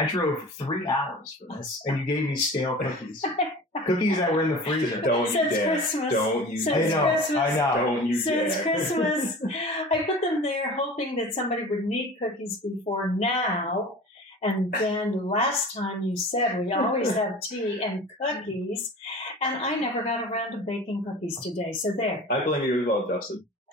I drove three hours for this, and you gave me stale cookies. cookies that were in the freezer. Don't you Since dare. Christmas. Don't you Since I dare. know. Christmas. I know. Don't you Since dare. Christmas, I put them there hoping that somebody would need cookies before now. And then last time you said we always have tea and cookies, and I never got around to baking cookies today. So there. I blame you as well, Justin.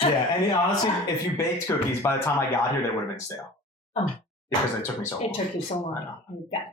Yeah, and honestly, if you baked cookies, by the time I got here, they would have been stale. Oh. Because it took me so long. It took you so I long. know. Oh, you got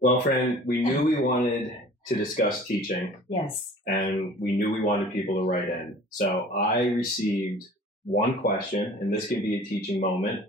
Well, Fran, we knew we wanted to discuss teaching, yes. and we knew we wanted people to write in. So I received one question, and this can be a teaching moment.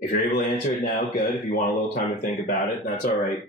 If you're able to answer it now, good. If you want a little time to think about it, that's all right.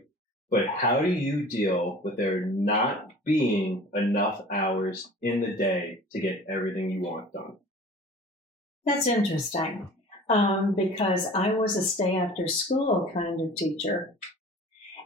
But how do you deal with there not being enough hours in the day to get everything you want done? That's interesting um, because I was a stay after school kind of teacher.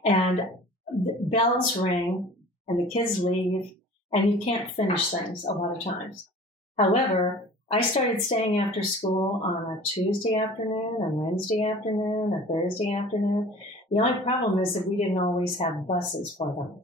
And the bells ring and the kids leave, and you can't finish things a lot of times. However, I started staying after school on a Tuesday afternoon, a Wednesday afternoon, a Thursday afternoon. The only problem is that we didn't always have buses for them.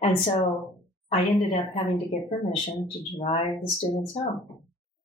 And so I ended up having to get permission to drive the students home.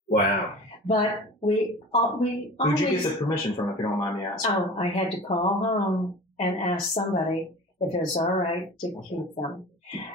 Wow. But we uh, we Who'd you get the permission from, if you don't mind me asking? oh I had to call home and ask somebody if it was all right to keep them.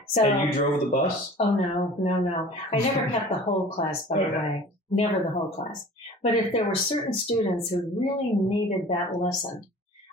So and you drove the bus? oh no no no I never kept the whole class by the way never the whole class. But if there were certain students who really needed that lesson,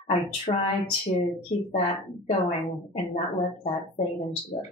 I tried to keep that going and not let that fade into the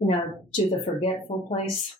you know to the forgetful place.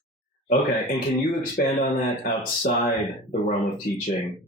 Okay, and can you expand on that outside the realm of teaching?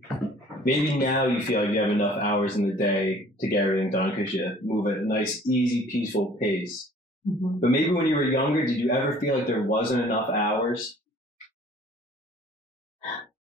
Maybe now you feel like you have enough hours in the day to get everything done because you move at a nice, easy, peaceful pace. Mhm. But maybe when you were younger, did you ever feel like there wasn't enough hours?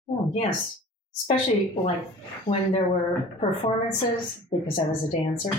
Oh, yes. Especially like when there were performances, because I was a dancer.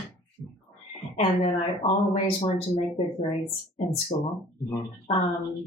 And then I always wanted to make good grades in school. Mhm. Um,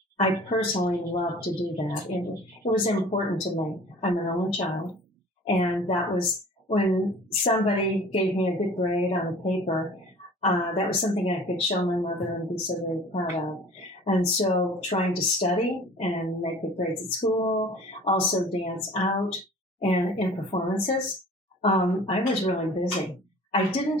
I personally love to do that. It, it was important to me. I'm an only child. And that was when somebody gave me a good grade on a paper, uh, that was something I could show my mother and be so very proud of. And so trying to study and make good grades at school, also dance out and in performances. Um, I was really busy. I didn't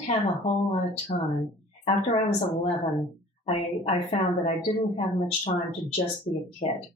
have a whole lot of time. After I was 11, I, I found that I didn't have much time to just be a kid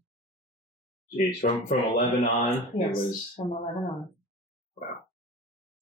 Jeez, from from eleven on, Yes. it was from 11 on.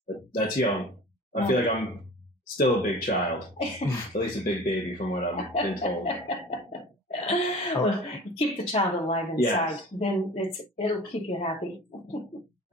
that- that's young. I feel like I'm still a big child, at least a big baby, from what I've been told. well, keep the child alive inside, Yes. then it's it'll keep you happy.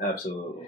Absolutely.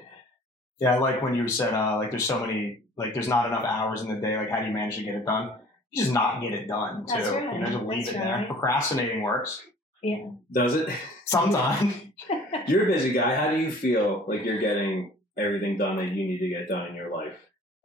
Yeah, I like when you said uh, like there's so many like there's not enough hours in the day. Like how do you manage to get it done? You just not get it done too. That's right. You know, just leave That's it there. Procrastinating works yeah. Does it? sometimes. You're a busy guy. How do you feel like you're getting everything done that you need to get done in your life?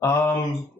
Um,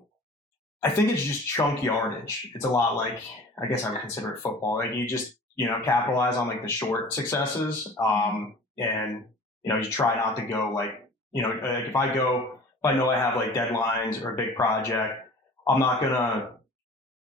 I think it's just chunk yardage. It's a lot like I guess I would consider it football. Like you just you know capitalize on like the short successes, um, and you know you try not to go like you know like if I go if I know I have like deadlines or a big project, I'm not gonna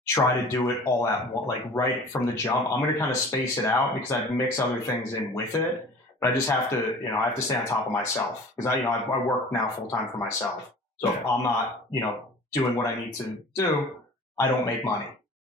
try to do it all at one like right from the jump. I'm gonna kind of space it out because I mix other things in with it. But I just have to you know I have to stay on top of myself because I you know I, I work now full time for myself. So if I'm not, you know, doing what I need to do, I don't make money.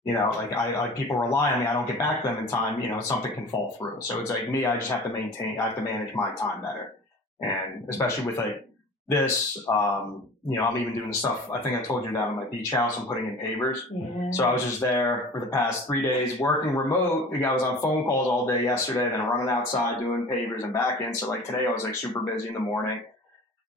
You know, like I, I people rely on me. I don't get back to them in time. You know, something can fall through. So it's like me. I just have to maintain. I have to manage my time better, and especially with like this. Um, you know, I'm even doing the stuff. I think I told you down at my beach house. I'm putting in pavers. Yeah. So I was just there for the past three days working remote. I was on phone calls all day yesterday, then running outside doing pavers and back in. So like today I was like super busy in the morning.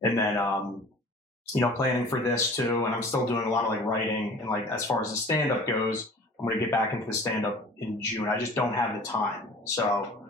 And then um, you know, planning for this too. And I'm still doing a lot of like writing and like as far as the stand up goes, I'm gonna get back into the stand up in June. I just don't have the time. So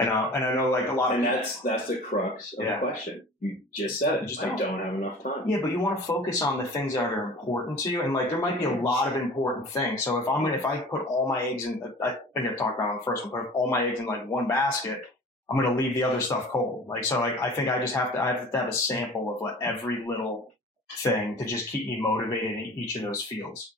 and uh, and I know like a lot of And that's that's the crux of Yeah. the question. You just said it. You just I don't. don't have enough time. Yeah, but you want to focus on the things that are important to you, and like there might be a lot of important things. So if I'm gonna, if I put all my eggs in, I think I talked about it on the first one, but if all my eggs in like one basket, I'm gonna leave the other stuff cold. Like so, like I think I just have to, I have to have a sample of like every little thing to just keep me motivated in each of those fields.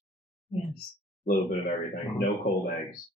Yes. A little bit of everything. Mhm. No cold eggs.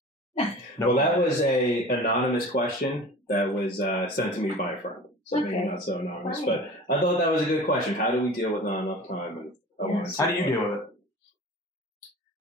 No, Well, that was a anonymous question that was uh, sent to me by a friend. So maybe not so anonymous, Fine. but I thought that was a good question. How do we deal with not enough time? And I Yes. How do you deal with it?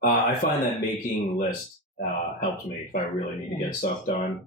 Uh, I find that making lists uh, helps me if I really need to get stuff done,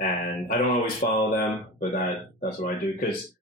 and I don't always follow them, but that that's what I do because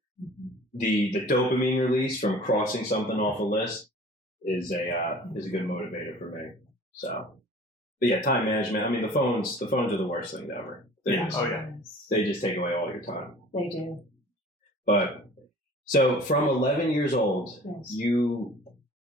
the the dopamine release from crossing something off a list is a uh, is a good motivator for me. So, but yeah, time management. I mean, the phones the phones are the worst thing ever. They Yeah. just, Oh, yeah. They just take away all your time. They do. But so from 11 years old, Yes. you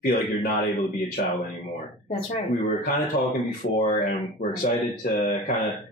feel like you're not able to be a child anymore. That's right. We were kind of talking before, and we're excited to kind of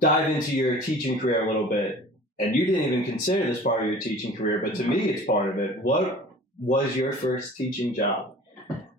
dive into your teaching career a little bit. And you didn't even consider this part of your teaching career, but to me, it's part of it. What was your first teaching job?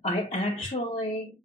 I actually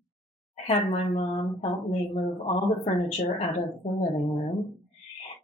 had my mom help me move all the furniture out of the living room.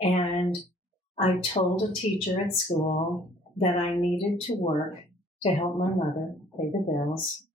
And I told a teacher at school that I needed to work to help my mother pay the bills.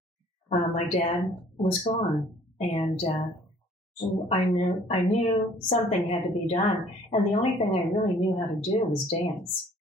Uh, my dad was gone, and uh, I knew I knew something had to be done. And the only thing I really knew how to do was dance.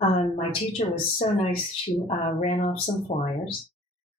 Um, my teacher was so nice; she uh, ran off some flyers.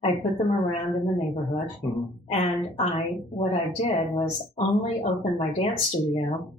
I put them around in the neighborhood, Mhm. and I what I did was only open my dance studio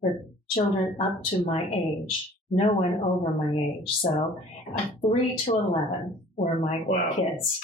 for children up to my age, no one over my age. So uh, three to eleven were my Wow. kids,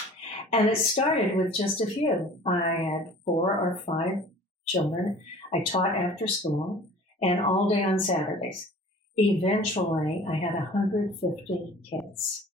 and it started with just a few. I had four or five children. I taught after school and all day on Saturdays. Eventually, I had 150 kids.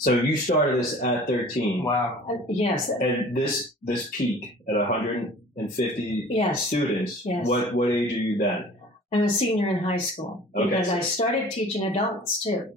So you started this at 13, Wow. Uh, yes, and this this peak at 150 Yes. students. Yes. What what age are you then? I'm a senior in high school Okay, because so- I started teaching adults too.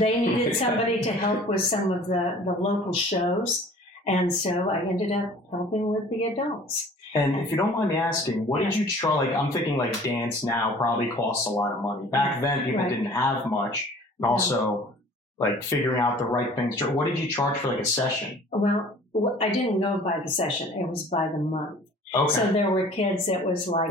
They needed somebody to help with some of the, the local shows, and so I ended up helping with the adults. And if you don't mind me asking, what did you charge? Like, I'm thinking like dance now probably costs a lot of money. Back then, people Right. didn't have much, and also like figuring out the right things. to- What did you charge for like a session? Well, I didn't go by the session; it was by the month. Okay, So there were kids that was like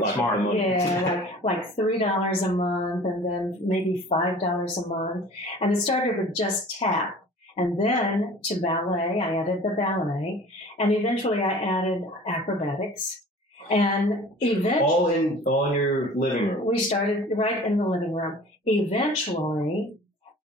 Like Smart. money. Yeah, like, like three dollars a month, and then maybe five dollars a month. And it started with just tap, and then to ballet. I added the ballet, and eventually I added acrobatics, and eventually all in all in your living room. we started right in the living room. Eventually,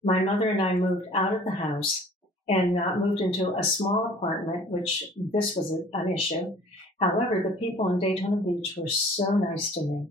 my mother and I moved out of the house and uh, moved into a small apartment, which this was a, an issue. However, the people in Daytona Beach were so nice to me.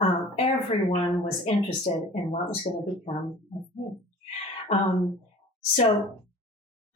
Um, everyone was interested in what was going to become of me. Um, so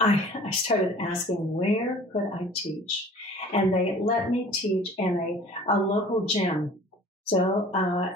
I, I started asking, where could I teach? And they let me teach in a, a local gym. So uh,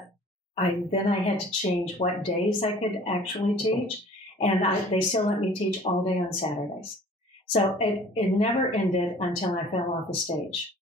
I then I had to change what days I could actually teach, and I, they still let me teach all day on Saturdays. So it, it never ended until I fell off the stage.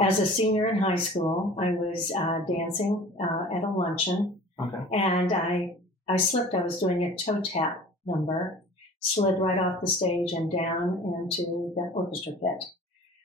As a senior in high school, I was uh, dancing uh, at a luncheon, okay. and I I slipped. I was doing a toe tap number, slid right off the stage and down into the orchestra pit.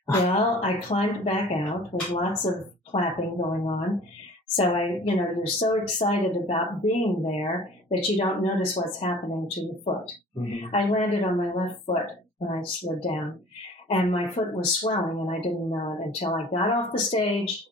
Well, I climbed back out with lots of clapping going on. So I, you know, you're so excited about being there that you don't notice what's happening to your foot. Mhm. I landed on my left foot when I slid down, and my foot was swelling, and I didn't know it until I got off the stage,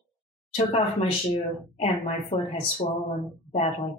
took off my shoe, and my foot had swollen badly.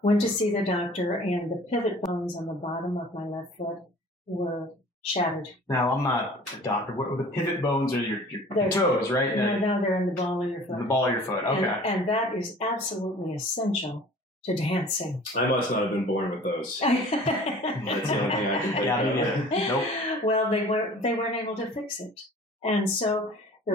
Went to see the doctor, and the pivot bones on the bottom of my left foot were shattered. Now I'm not a doctor. What the pivot bones are your, your They're- toes, right? No, Yeah. no, they're in the ball of your foot. The ball of your foot. Okay. and that is absolutely essential to dancing. I must not have been born with those. That's That's the only thing I can think Yeah, of. neither. Nope. Well, they were they weren't able to fix it, and so the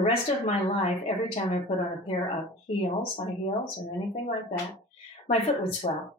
rest of my life, every time I put on a pair of heels, high heels, or anything like that, my foot would swell.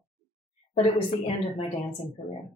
But it was the end of my dancing career.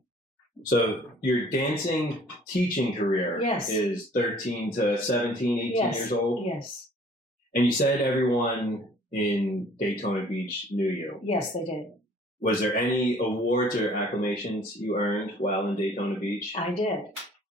So your dancing teaching career Yes. is 13 to 17, 18 Yes. years old. Yes, And you said everyone in Daytona Beach knew you. yes, they did. Was there any awards or acclamations you earned while in Daytona Beach? I did.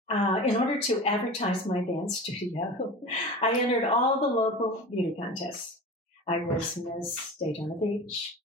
uh, in order to advertise my dance studio, I entered all the local beauty contests. I was Miss Daytona Beach.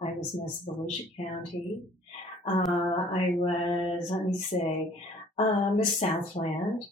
I was Miss Volusia County. Uh, I was, let me say, uh, Miss Southland.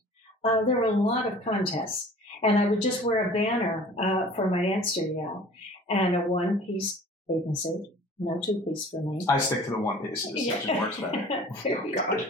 Uh, there were a lot of contests, and I would just wear a banner uh, for my dance studio and a one-piece bathing suit. No two-piece for me. I stick to the one piece. It just works better. oh, God.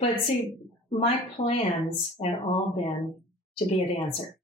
but see, my plans had all been to be a dancer.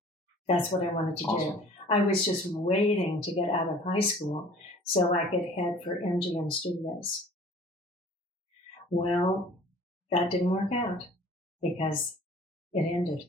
That's what I wanted to Awesome. do. I was just waiting to get out of high school so I could head for MGM Studios. Well, that didn't work out because it ended.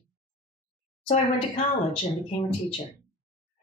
So I went to college and became a teacher.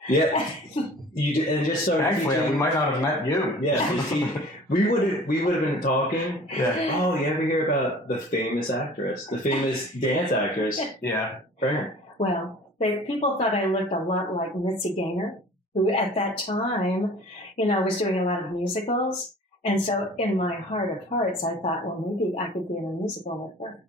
Yeah, you did, and just so Thankfully, teaching. we might not have met you. Yeah, just teach- we would have we would have been talking. Yeah. Oh, you ever hear about the famous actress, the famous dance actress, Yeah. Fran? Well, they, people thought I looked a lot like Mitzi Gaynor, who at that time, you know, I was doing a lot of musicals. And so in my heart of hearts, I thought, well, maybe I could be in a musical with her.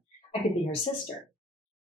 I could be her sister.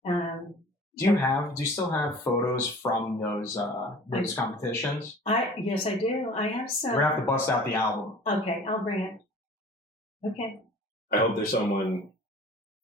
Um, Do you have? Do you still have photos from those uh, those competitions? I yes, I do. I have some. We're gonna have to bust out the album. Okay, I'll bring it. Okay. I hope there's someone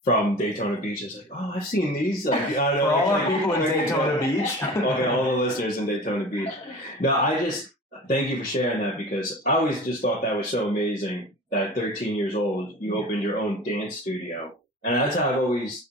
from Daytona Beach that's like, oh, I've seen these. Like, I For know, all like, our people in Daytona Beach. okay, all the listeners in Daytona Beach. No, I just thank you for sharing that because I always just thought that was so amazing that at 13 years old you opened your own dance studio, and that's how I've always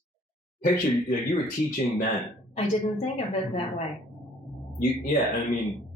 pictured you. You were teaching men. I didn't think of it that way. You, yeah, I mean,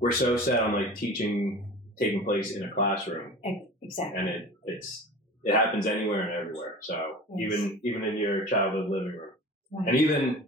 we're so set on like teaching taking place in a classroom, Exactly. and it it's it happens anywhere and everywhere. So Yes. even even in your childhood living room, Right. and even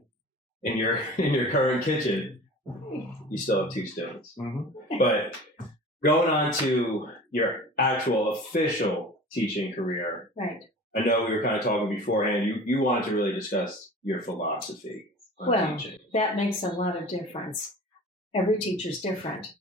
in your in your current kitchen, you still have two students. Mhm. But going on to your actual official teaching career, Right. I know we were kind of talking beforehand. You you wanted to really discuss your philosophy on Well, teaching. that makes a lot of difference. Every teacher's different.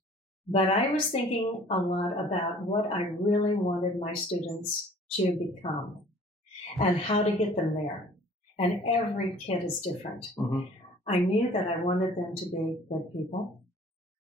But I was thinking a lot about what I really wanted my students to become and how to get them there. And every kid is different. Mhm. I knew that I wanted them to be good people.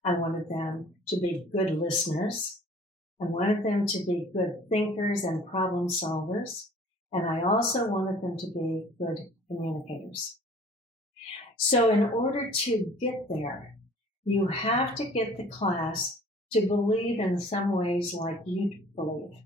I wanted them to be good listeners. I wanted them to be good thinkers and problem solvers. And I also wanted them to be good communicators. So, in order to get there, you have to get the class to believe in some ways like you believe.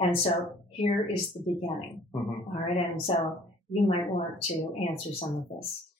And so, here is the beginning. Mhm. All right. And so, you might want to answer some of this.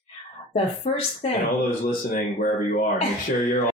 The first thing. And all those listening, wherever you are, make sure you're all.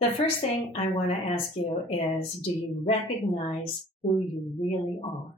The first thing I want to ask you is do you recognize who you really are?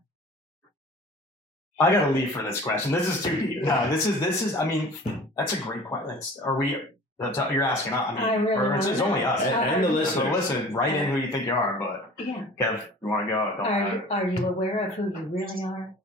I gotta leave for this question. This is too deep. No, this is this is. I mean, that's a great question. That's, are we? That's, you're asking. I mean, I really or it's, wanna it's only us. And, and the So listeners. listen, write in who you think you are. But Yeah. Kev, you want to go? Don't Are you, are you aware of who you really are?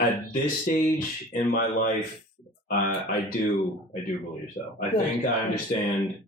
At this stage in my life, uh, I do I do believe so. I Good. think I understand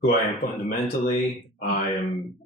who I am fundamentally. I am.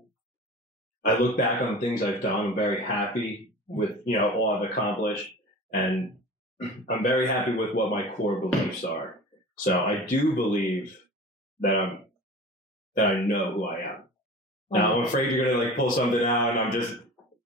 I look back on things I've done. I'm very happy with you know all I've accomplished, and I'm very happy with what my core beliefs are. So I do believe that I'm that I know who I am. Now I'm afraid you're gonna like pull something out, and I'm just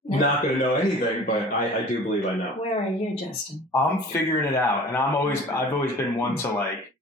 No. not gonna know anything. But I, I do believe I know. Where are you, Justin? I'm figuring it out, and I'm always I've always been one to like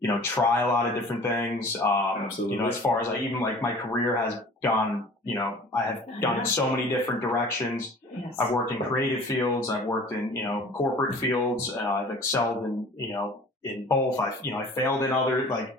you know try a lot of different things. Um, Absolutely. You know, as far as I even like my career has gone. You know, I have gone in so many different directions. Yes. I've worked in creative fields. I've worked in you know corporate fields. Uh, I've excelled in you know in both. I've you know I failed in other like,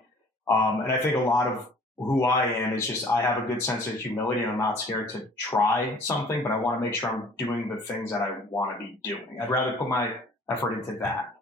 um, and I think a lot of who I am is just I have a good sense of humility and I'm not scared to try something, but I want to make sure I'm doing the things that I want to be doing. I'd rather put my effort into that.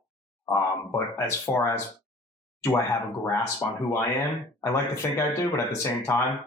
Um, but as far as do I have a grasp on who I am? I like to think I do, but at the same time,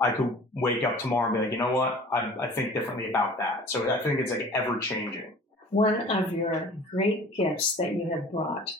I could wake up tomorrow and be like, you know what? I, I think differently about that. So I think it's like ever changing. One of your great gifts that you have brought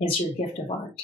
is your gift of art.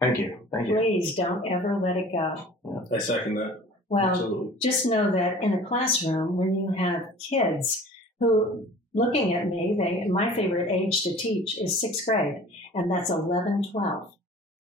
Thank you. Thank you. Please don't ever let it go. I second that. Well, Absolutely. just know that in a classroom, when you have kids who looking at me, they my favorite age to teach is sixth grade, and that's 11, 12.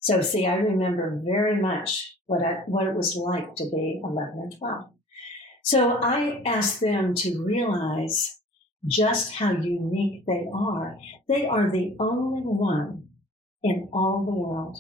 So see, I remember very much what I, what it was like to be 11 or 12. So I asked them to realize just how unique they are. They are the only one in all the world.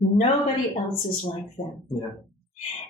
Nobody else is like them. Yeah.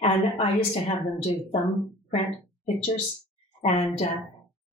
And I used to have them do thumbprint pictures, and uh,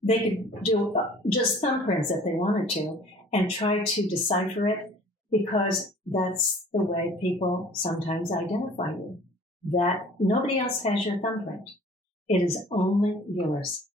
they could do uh, just thumbprints if they wanted to, and try to decipher it because that's the way people sometimes identify you. That nobody else has your thumbprint. It is only yours.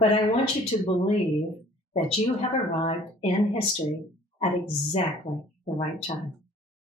But I want you to believe that you have arrived in history at exactly the right time,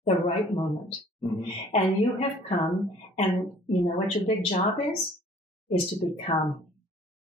the right moment. Mhm. And you have come, and you know what your big job is? Is to become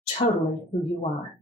totally who you are.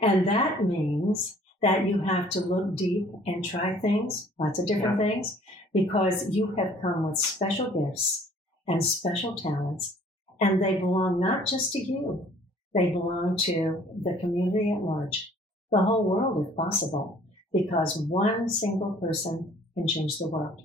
And that means that you have to look deep and try things, lots of different things, because you have come with special gifts and special talents, and they belong not just to you, they belong to the community at large, the whole world if possible, because one single person can change the world.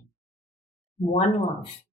One life.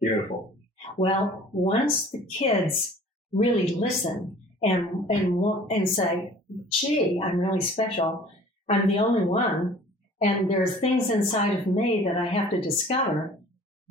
Beautiful. Well, once the kids really listen and and and say, "Gee, I'm really special. I'm the only one, and there's things inside of me that I have to discover,"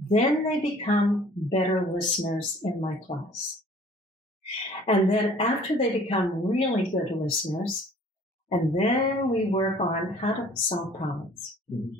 then they become better listeners in my class. And then after they become really good listeners, and then we work on how to solve problems. Mhm.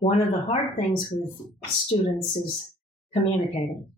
One of the hard things with students is communicating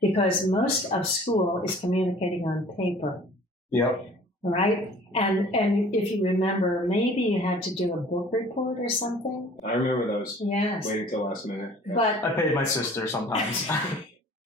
because most of school is communicating on paper, Yep. right? And and if you remember, maybe you had to do a book report or something. I remember those. Yes. Waiting till last minute. Yes. But I paid my sister sometimes.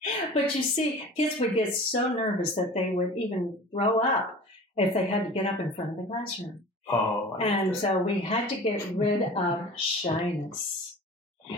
but you see, kids would get so nervous that they would even throw up if they had to get up in front of the classroom. Oh. I And so we had to get rid of shyness.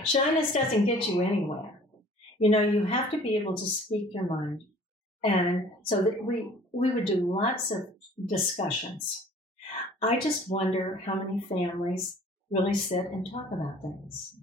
Shyness doesn't get you anywhere. You know, you have to be able to speak your mind. And so that we we would do lots of discussions. I just wonder how many families really sit and talk about things.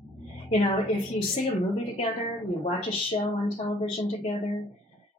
You know, if you see a movie together, you watch a show on television together,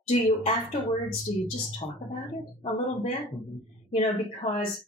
do you afterwards do you just talk about it a little bit? Mhm. you know, because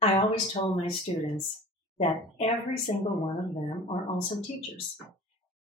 I always told my students that every single one of them are also teachers.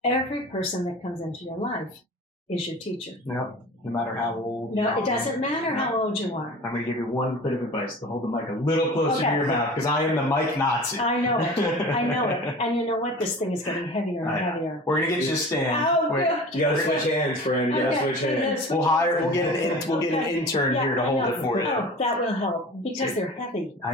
Every person that comes into your life is your teacher. Yep. No matter how old. No, it doesn't matter how old you are. I'm going to give you one bit of advice to hold the mic a little closer Okay. to your mouth because I am the mic Nazi. I know it. I know it. And you know what? This thing is getting heavier and heavier. We're going to get you a stand. Oh, We're- good. You gotta switch hands, Fran. You gotta Okay, switch hands. We'll hire. We'll get an. In, we'll get an intern Yeah, here to hold it for you. Oh, that will help because they're heavy. I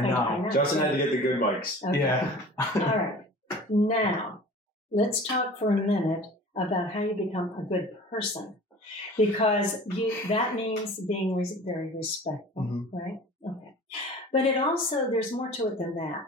know. Justin had to get the good mics. Okay. Yeah. All right. Now, let's talk for a minute about how you become a good person. Because you that means being res- very respectful, Mhm. right? Okay. But it also, there's more to it than that.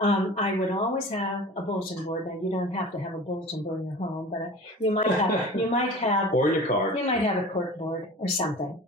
Um, I would always have a bulletin board. Now, you don't have to have a bulletin board in your home, but you might have, you might have Or in your car. you might have a cork board or something.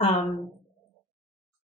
Um,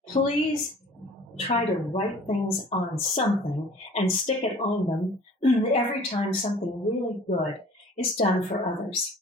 please try to write things on something and stick it on them every time something really good is done for others.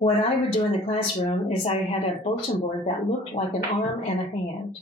What I would do in the classroom is I had a bulletin board that looked like an arm and a hand.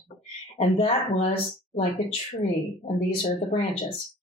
And that was like a tree. And these are the branches.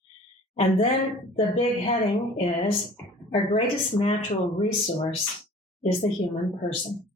And then the big heading is our greatest natural resource is the human person.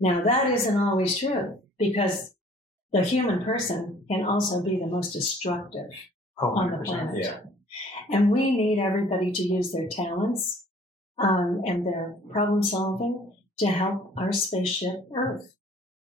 Now, that isn't always true because the human person can also be the most destructive Oh, on the planet. Yeah. And we need everybody to use their talents um, and their problem solving to help our spaceship Earth.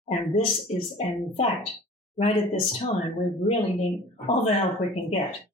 And this is, and in fact, right at this time, we really need all the help we can get.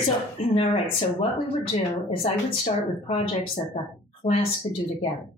So, all right. So, what we would do is I would start with projects that the class could do together.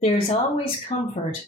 There's always comfort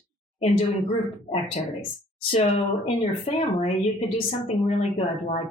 in doing group activities. So, in your family, you could do something really good like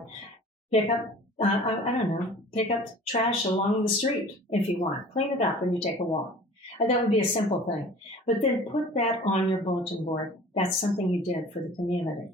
pick up uh, I, I don't know, pick up trash along the street if you want. Clean it up when you take a walk. And that would be a simple thing. But then put that on your bulletin board. That's something you did for the community.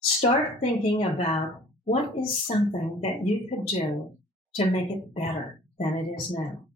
Start thinking about what is something that you could do to make it better than it is now.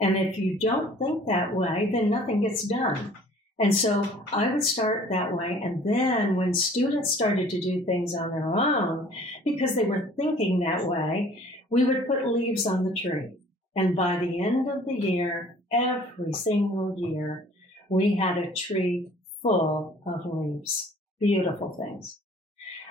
And if you don't think that way, then nothing gets done. And so I would start that way. And then when students started to do things on their own, because they were thinking that way, we would put leaves on the tree. And by the end of the year, every single year, we had a tree full of leaves. Beautiful things.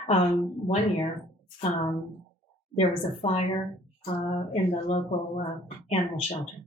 Um, one year, um, there was a fire uh, in the local uh, animal shelter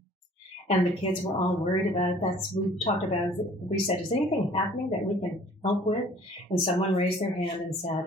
and the kids were all worried about it. That's we talked about. It. We said, "Is anything happening that we can help with?" And someone raised their hand and said,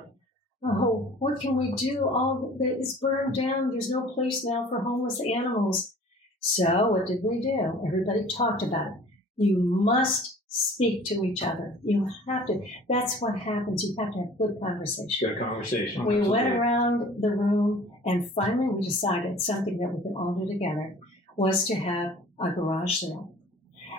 "Oh, what can we do? All that is burned down. There's no place now for homeless animals." So what did we do? Everybody talked about it. You must speak to each other. You have to. That's what happens. You have to have good conversation. Good conversation. We went around the room and finally we decided something that we can all do together was to have a garage sale.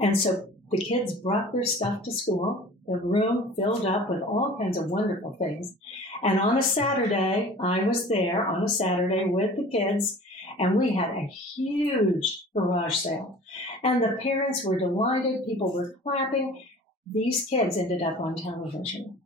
And so the kids brought their stuff to school. The room filled up with all kinds of wonderful things. And on a Saturday, I was there on a Saturday with the kids, and we had a huge garage sale. And the parents were delighted, people were clapping. These kids ended up on television.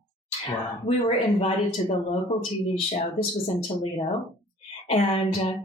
Wow. We were invited to the local TV show. This was in Toledo. And uh,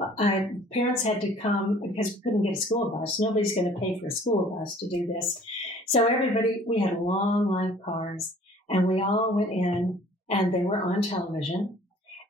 I, parents had to come because we couldn't get a school bus. Nobody's going to pay for a school bus to do this. So everybody, we had a long line of cars and we all went in and they were on television.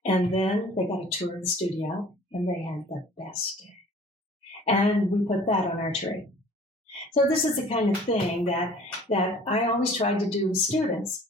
And then they got a tour of the studio and they had the best day. And we put that on our tree. So this is the kind of thing that, that I always tried to do with students.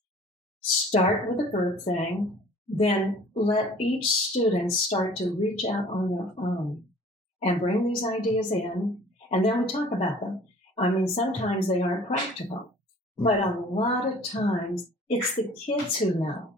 Start with a group thing, then let each student start to reach out on their own and bring these ideas in, and then we talk about them. I mean, sometimes they aren't practical, but a lot of times it's the kids who know.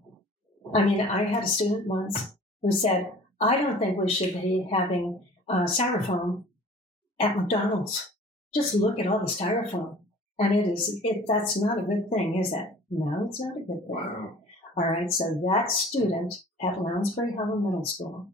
I mean, I had a student once who said, I don't think we should be having uh, styrofoam at McDonald's. Just look at all the styrofoam. And it is, it, that's not a good thing, is it? No, it's not a good thing. Wow. All right, so that student at Lounsbury Hollow Middle School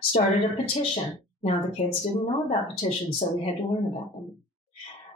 started a petition. Now, the kids didn't know about petitions, so we had to learn about them.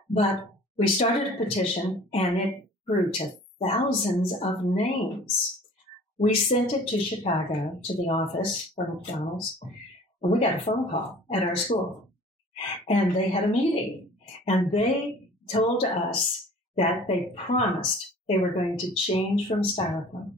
But we started a petition and it grew to thousands of names. We sent it to Chicago, to the office for McDonald's, and we got a phone call at our school. And they had a meeting, and they told us that they promised they were going to change from styrofoam.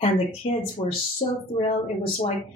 And the kids were so thrilled. It was like,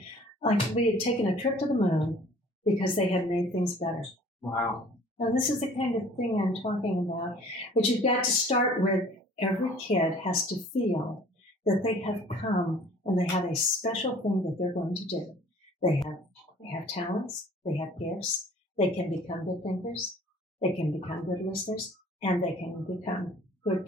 like we had taken a trip to the moon because they had made things better. Wow. Now, this is the kind of thing I'm talking about. But you've got to start with every kid has to feel that they have come and they have a special thing that they're going to do. They have they have talents, they have gifts, they can become good thinkers, they can become good listeners, and they can become good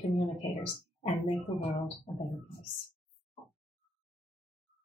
communicators and make the world a better place.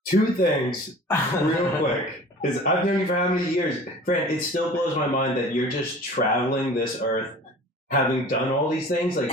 Two things, real quick. Is I've known you for how many years? Fran, it still blows my mind that you're just traveling this earth, having done all these things, like,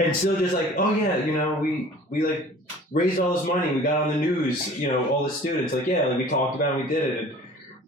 and still just like, oh yeah, you know, we we like raised all this money, we got on the news, you know, all the students, like, yeah, like we talked about, it, we did it. And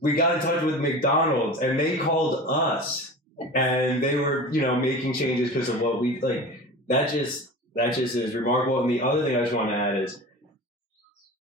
we got in touch with McDonald's, and they called us, and they were, you know, making changes because of what we like. That just that just is remarkable. And the other thing I just want to add is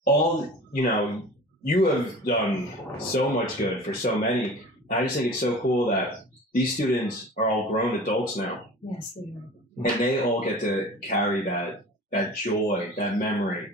all you know you have done so much good for so many and i just think it's so cool that these students are all grown adults now Yes, they are. and they all get to carry that that joy that memory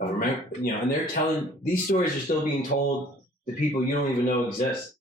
of remember you know and they're telling these stories are still being told to people you don't even know exist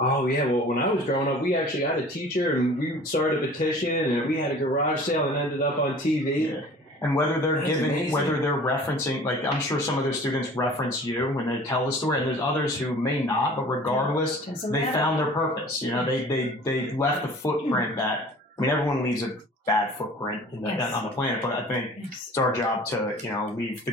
oh yeah well when i was growing up we actually had a teacher and we started a petition and we had a garage sale and ended up on tv Yeah. And whether they're That's giving, amazing. whether they're referencing, like I'm sure some of those students reference you when they tell the story, and there's others who may not, but regardless, Doesn't they matter. found their purpose. You know, they they they left the footprint that I mean, everyone leaves a bad footprint in the, Yes. on the planet, but I think Yes. it's our job to you know leave the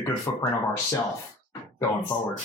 good footprint of ourself going Yes. forward.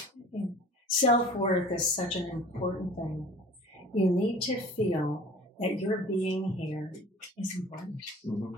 Self worth is such an important thing. You need to feel that your being here is important. Mm-hmm.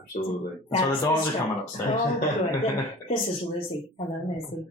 Absolutely. So the That's dogs are coming upstairs. Oh, good. This is Lizzie. Hello, Lizzie.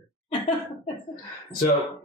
So,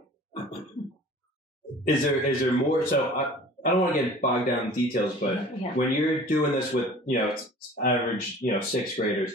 is there is there more? So I, I don't want to get bogged down in details, but yeah. when you're doing this with you know average you know sixth graders,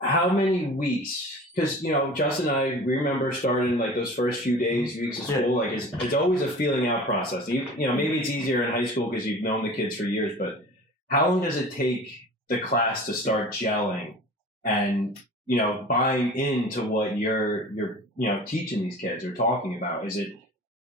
how many weeks? Because you know Justin and I remember starting like those first few days weeks of school. Like it's it's always a feeling out process. You, you know maybe it's easier in high school because you've known the kids for years, but how long does it take the class to start gelling and you know buying into what you're you're you know teaching these kids or talking about? Is it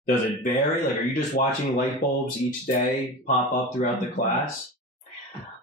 does it vary? Like, are you just watching light bulbs each day pop up throughout the mm-hmm. class?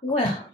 Well,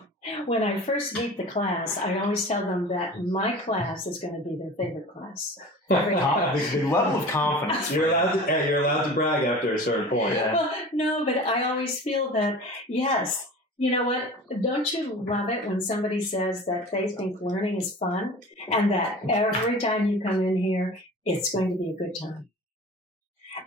when I first meet the class, I always tell them that my class is going to be their favorite class. The, the level of confidence. You're allowed to. yeah, You're allowed to brag after a certain point. Well, no, but I always feel that, yes, you know what? Don't you love it when somebody says that they think learning is fun and that every time you come in here, it's going to be a good time?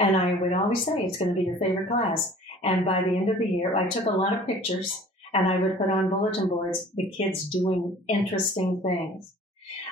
And I would always say it's going to be your favorite class. And by the end of the year, I took a lot of pictures and I would put on bulletin boards the kids doing interesting things.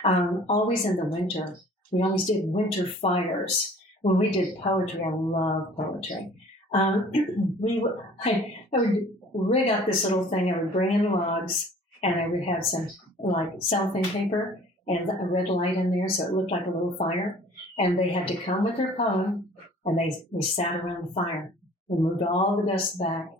Um, always in the winter, we always did winter fires. When we did poetry, I love poetry. Um, we I, I would rig up this little thing. I would bring in logs, and I would have some like cellophane paper and a red light in there, so it looked like a little fire. And they had to come with their poem, and they we sat around the fire. We moved all the dust back,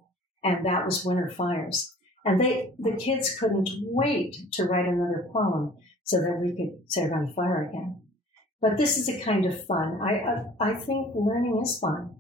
and that was winter fires. And they the kids couldn't wait to write another poem so that we could set around the fire again. But this is a kind of fun. I I, I think learning is fun.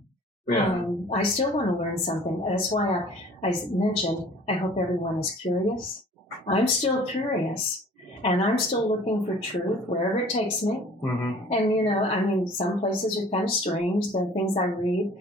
Yeah. Um, I still want to learn something. That's why I, I mentioned I hope everyone is curious. I'm still curious, and I'm still looking for truth wherever it takes me. hmm And you know, I mean, some places are kind of strange, the things I read,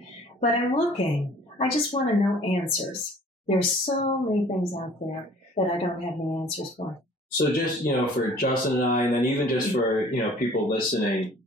but I'm looking. I just want to know answers. There's so many things out there that I don't have any answers for. So just you know, for Justin and I, and then even just for you know people listening,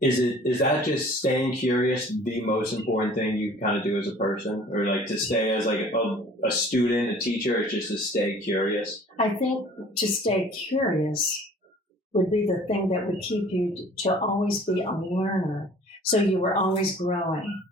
is it is that just staying curious the most important thing you kind of do as a person, or like to stay as like a, a student, a teacher, is just to stay curious? I think to stay curious would be the thing that would keep you to always be a learner. So you were always growing.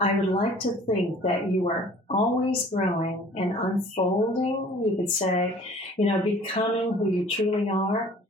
I would like to think that you are always growing and unfolding, you could say, you know, becoming who you truly are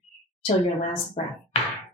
till your last breath.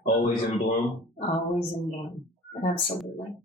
Always in bloom. Always in bloom. Absolutely.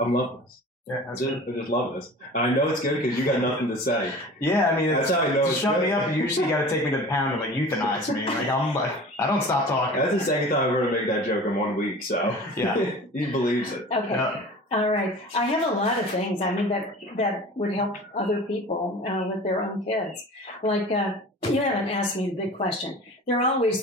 I'm loving this. Yeah, That's that's it. I just love this. And I know it's good because you got nothing to say. Yeah, I mean, That's it's, how I know to it's shut good. me up. You usually got to take me to the pound and like euthanize me. Like I'm like, I don't stop talking. That's the second time I've heard him make that joke in one week, so Yeah. he believes it. Okay. Yeah. All right. I have a lot of things. I mean that that would help other people uh, with their own kids. Like uh, you haven't asked me the big question. There are always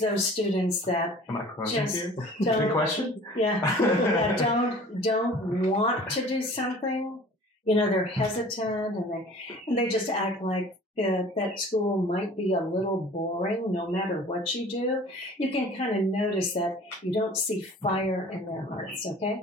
those students that Am I close Just here? don't- Good question. yeah that don't don't want to do something. You know, they're hesitant and they and they just act like uh, that school might be a little boring no matter what you do. You can kind of notice that you don't see fire in their hearts. Okay.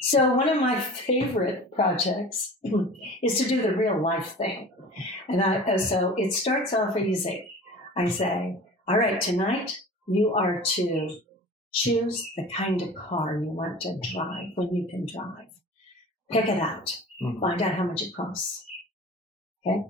So one of my favorite projects is to do the real life thing, and I uh, so it starts off easy. I say, "All right, tonight you are to choose the kind of car you want to drive when you can drive. Pick it out. Mhm. Find out how much it costs. Okay,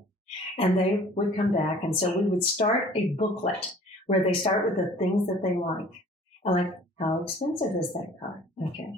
and they would come back, and so we would start a booklet where they start with the things that they like. I like how expensive is that car? Okay.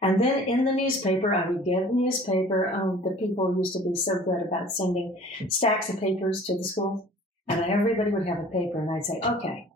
And then in the newspaper, I would get the newspaper. Um, the people used to be so good about sending stacks of papers to the schools, and everybody would have a paper. And I'd say, okay,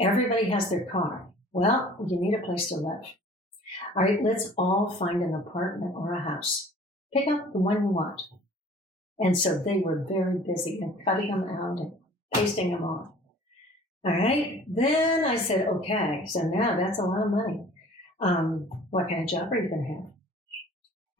everybody has their car. Well, you need a place to live. All right, let's all find an apartment or a house. Pick up the one you want. And so they were very busy and cutting them out and pasting them on. All right. Then I said, okay, so now that's a lot of money. Um, what kind of job are you going to have?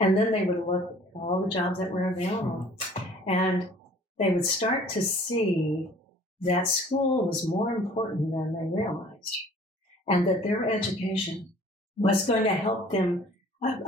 And then they would look at all the jobs that were available. And they would start to see that school was more important than they realized. And that their education was going to help them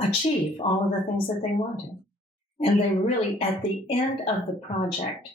achieve all of the things that they wanted. And they really, at the end of the project,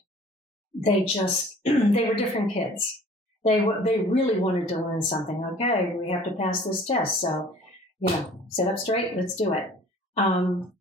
they just, they were different kids. They, they really wanted to learn something. Okay, we have to pass this test. So, you know, sit up straight, let's do it. Um,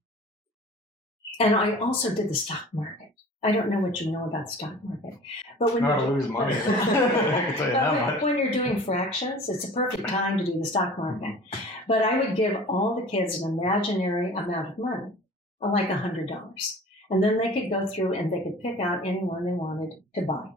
and I also did the stock market. I don't know what you know about the stock market, but when to lose money. I can tell you that but much. when, when you're doing fractions, it's a perfect time to do the stock market. But I would give all the kids an imaginary amount of money, like a hundred dollars, and then they could go through and they could pick out any one they wanted to buy.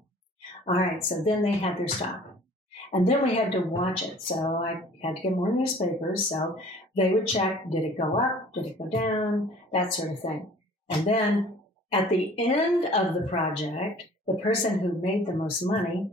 All right, so then they had their stock. And then we had to watch it. So I had to get more newspapers. So they would check did it go up? Did it go down? That sort of thing. And then at the end of the project, the person who made the most money,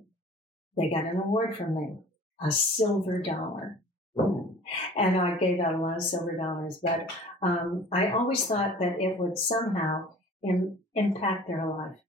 they got an award from me a silver dollar. Hmm. And I gave out a lot of silver dollars, but um, I always thought that it would somehow Im- impact their life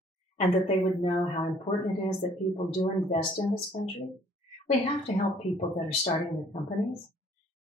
and that they would know how important it is that people do invest in this country. We have to help people that are starting their companies.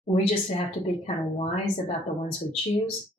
We just have to be kind of wise about the ones we choose.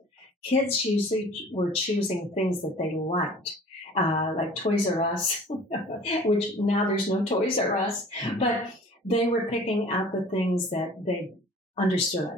Kids usually were choosing things that they liked, uh, like Toys R Us, which now there's no Toys R Us, but they were picking out the things that they understood.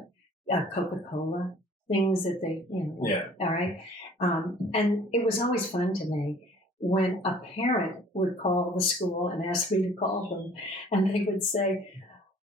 Uh, Coca Cola, things that they, you know, Yeah. all right. Um, and it was always fun to me when a parent would call the school and ask me to call them, and they would say,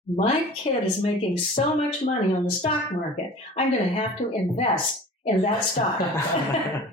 My kid is making so much money on the stock market, I'm going to have to invest in that stock. I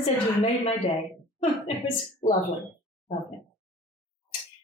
said, You made my day. it was lovely. Lovely.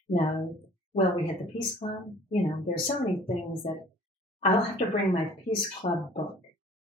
Now, well, we had the Peace Club. You know, there's so many things that I'll have to bring my Peace Club book.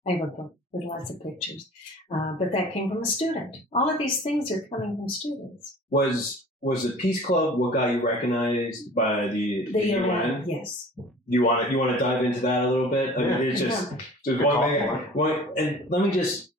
I have a book with lots of pictures, uh, but that came from a student. All of these things are coming from students. Was was the Peace Club what got you recognized by the, The UN? UN, yes. You want to you want to dive into that a little bit? I mean, Yeah. it's just Yeah. just one thing. One, and let me just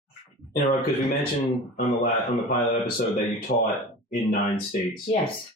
interrupt because we mentioned on the la- on the pilot episode that you taught in nine states. Yes.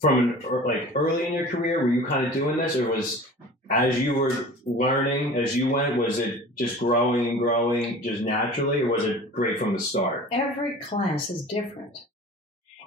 From an, er, like early in your career, were you kind of doing this, or was as you were learning as you went, was it just growing and growing just naturally, or was it great from the start? Every class is different.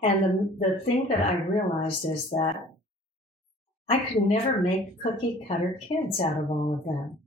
And the, the thing that I realized is that I could never make cookie cutter kids out of all of them.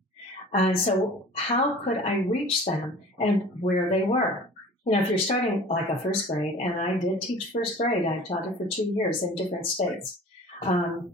And so, how could I reach them and where they were? You know, if you're starting like a first grade, and I did teach first grade, I taught it for two years in different states. Um,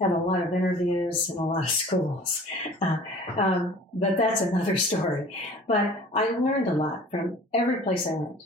had a lot of interviews and a lot of schools. Uh, um, but that's another story. But I learned a lot from every place I went.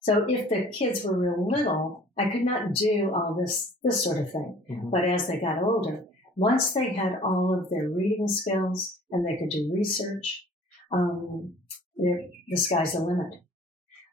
So if the kids were real little, I could not do all this this sort of thing. Mhm. But as they got older, once they had all of their reading skills and they could do research, um, the the sky's the limit.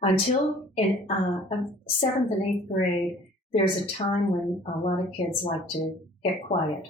Until in uh, seventh and eighth grade, there's a time when a lot of kids like to get quiet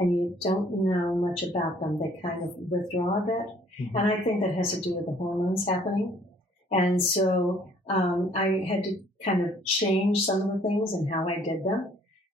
and you don't know much about them. They kind of withdraw a bit. Mhm. And I think that has to do with the hormones happening. And so um, I had to kind of change some of the things and how I did them.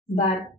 But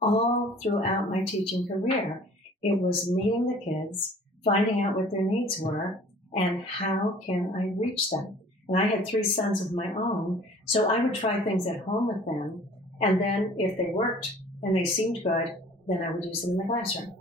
all throughout my teaching career, it was meeting the kids, finding out what their needs were, and how can I reach them. And I had three sons of my own, so I would try things at home with them. And then if they worked and they seemed good, then I would use them in the classroom.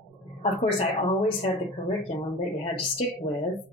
Of course, I always had the curriculum that you had to stick with.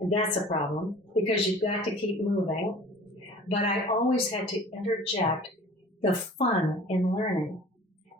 And that's a problem because you've got to keep moving. But I always had to interject the fun in learning.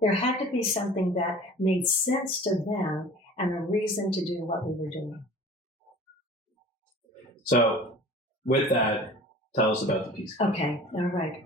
There had to be something that made sense to them and a reason to do what we were doing. So, with that, tell us about the Peace. Okay, all right.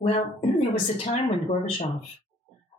Well, it was a time when Gorbachev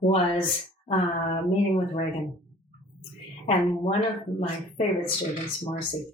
was uh, meeting with Reagan. And one of my favorite students, Marcy,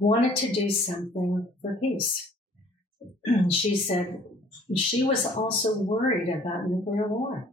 wanted to do something for peace. she said she was also worried about nuclear war.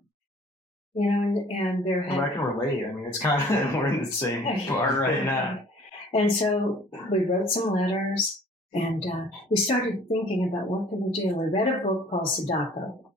You know, and, and there had Well, I can relate. I mean, it's kind of we're in the same part right now. And so we wrote some letters and uh, we started thinking about what can we do. We read a book called Sadako.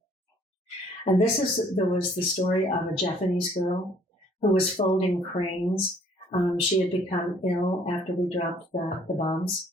And this is there was the story of a Japanese girl who was folding cranes Um, she had become ill after we dropped the, the bombs,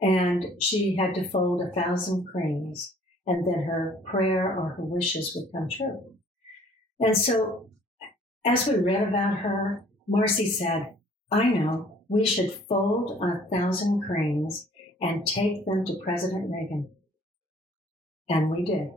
and she had to fold a thousand cranes, and then her prayer or her wishes would come true. And so, as we read about her, Marcy said, I know we should fold a thousand cranes and take them to President Reagan. And we did.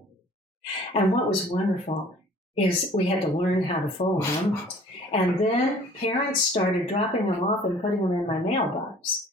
And what was wonderful is we had to learn how to fold them. And then parents started dropping them off and putting them in my mailbox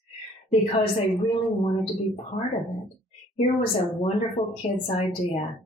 because they really wanted to be part of it. Here was a wonderful kid's idea.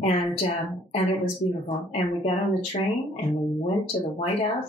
And, um, and it was beautiful. And we got on the train and we went to the White House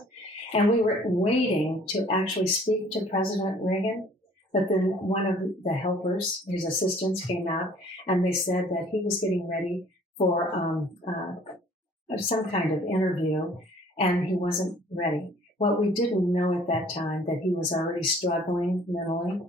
and we were waiting to actually speak to President Reagan. But then one of the helpers, his assistants came out and they said that he was getting ready for um, uh, some kind of interview and he wasn't ready. What we didn't know at that time that he was already struggling mentally.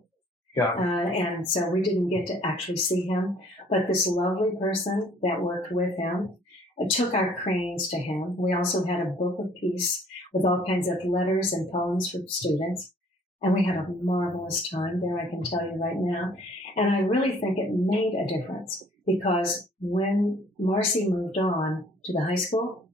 Yeah. Uh, and so we didn't get to actually see him. But this lovely person that worked with him uh, took our cranes to him. We also had a book of peace with all kinds of letters and poems for students. And we had a marvelous time there, I can tell you right now. And I really think it made a difference because when Marcy moved on to the high school,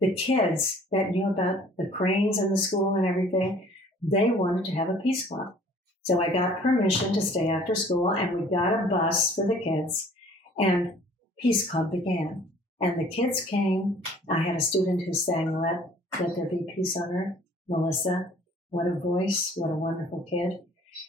the kids that knew about the cranes in the school and everything, they wanted to have a peace club. So I got permission to stay after school and we got a bus for the kids and Peace Club began. And the kids came. I had a student who sang Let, Let There Be Peace on Earth, Melissa. What a voice. What a wonderful kid.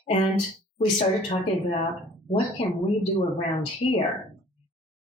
And we started talking about what can we do around here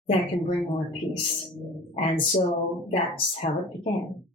that can bring more peace. And so that's how it began.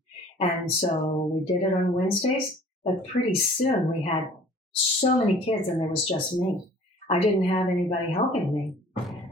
And so we did it on Wednesdays, but pretty soon we had so many kids and there was just me. I didn't have anybody helping me.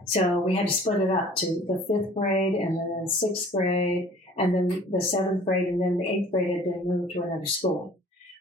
So we had to split it up to the fifth grade and then the sixth grade and then the seventh grade and then the eighth grade had been moved to another school.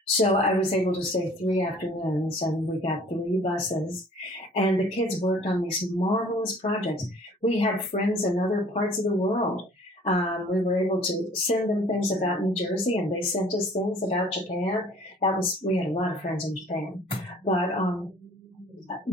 So I was able to stay three afternoons and we got three buses and the kids worked on these marvelous projects. We had friends in other parts of the world. Um, we were able to send them things about New Jersey and they sent us things about Japan. That was, we had a lot of friends in Japan, but, um,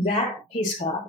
that Peace Club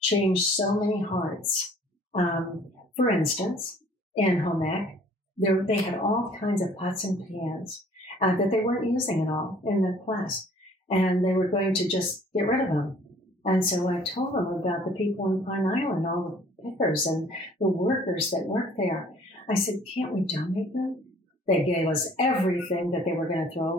changed so many hearts. Um, for instance, in Home Ec, there, they had all kinds of pots and pans uh, that they weren't using at all in the class. And they were going to just get rid of them. And so I told them about the people in Pine Island, all the pickers and the workers that work there. I said, can't we donate them? They gave us everything that they were going to throw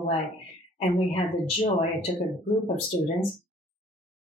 away. And we had the joy. I took a group of students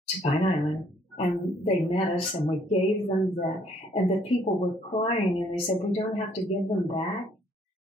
to Pine Island and they met us and we gave them that. And the people were crying and they said, we don't have to give them back.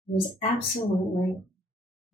It was absolutely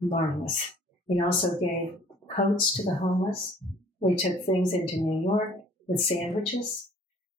marvelous. We also gave coats to the homeless. We took things into New York with sandwiches.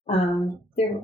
Um, there,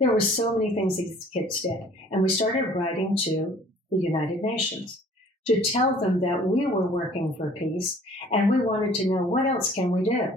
there were so many things these kids did. And we started writing to the United Nations to tell them that we were working for peace and we wanted to know what else can we do.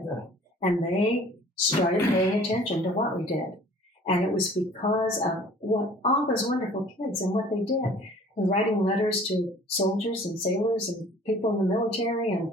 And they started paying attention to what we did. And it was because of what all those wonderful kids and what they did writing letters to soldiers and sailors and people in the military. And,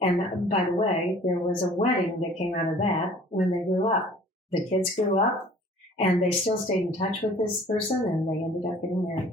and by the way, there was a wedding that came out of that when they grew up. The kids grew up and they still stayed in touch with this person and they ended up getting married.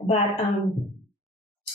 But um,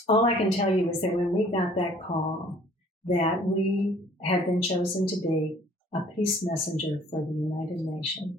all I can tell you is that when we got that call that we had been chosen to be a peace messenger for the United Nations,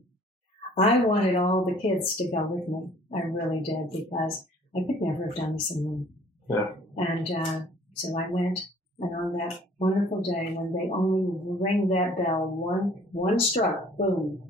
I wanted all the kids to go with me. I really did because I could never have done this alone. Yeah. And uh, so I went, and on that wonderful day when they only ring that bell, one one struck, boom,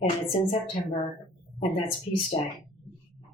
and it's in September, and that's Peace Day.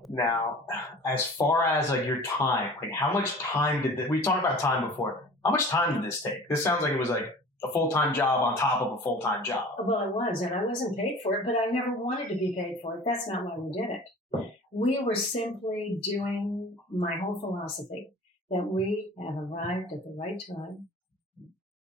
Now, as far as like your time, like how much time did we talked about time before? How much time did this take? This sounds like it was like a full time job on top of a full time job. Well, it was, and I wasn't paid for it, but I never wanted to be paid for it. That's not why we did it. We were simply doing my whole philosophy that we have arrived at the right time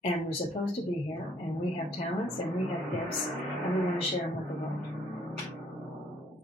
and we're supposed to be here and we have talents and we have gifts and we want to share them with the world.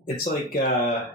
It's like uh,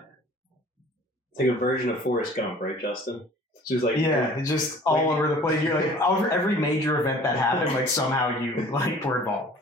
it's like a version of Forrest Gump, right, Justin? just like Yeah, it's just all Like- over the place. You're like every major event that happened, like somehow you like were involved.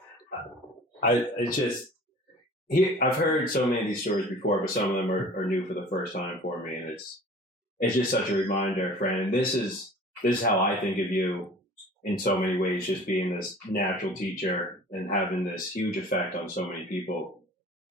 I it's just I've heard so many of these stories before, but some of them are, are new for the first time for me, and it's it's just such a reminder, Fran. And this is this is how I think of you in so many ways, just being this natural teacher and having this huge effect on so many people.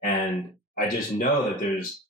And I just know that there's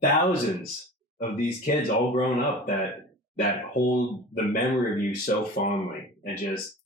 thousands of these kids all grown up that that hold the memory of you so fondly and just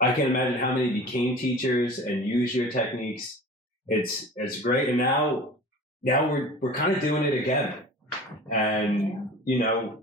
I can imagine how many became teachers and use your techniques. It's it's great, and now now we're we're kind of doing it again, and you know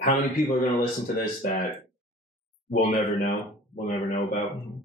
how many people are going to listen to this that we'll never know, we'll never know about, mm-hmm.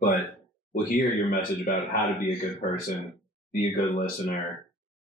but we'll hear your message about how to be a good person, be a good listener.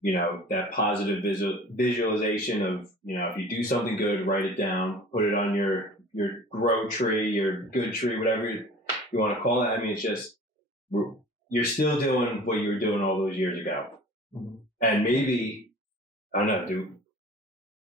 You know that positive visual, visualization of you know if you do something good, write it down, put it on your your grow tree, your good tree, whatever you, you want to call it. I mean, it's just we're- you're still doing what you were doing all those years ago, Mhm. and maybe I don't know, do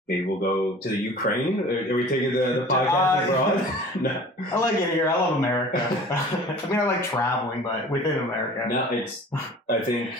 maybe we'll go to the Ukraine? Are, are we taking the, the podcast Uh, abroad? no, I like it here. I love America. I mean, I like traveling, but within America. no, it's. I think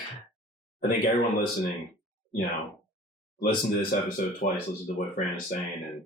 I think everyone listening, you know, listen to this episode twice. Listen to what Fran is saying, and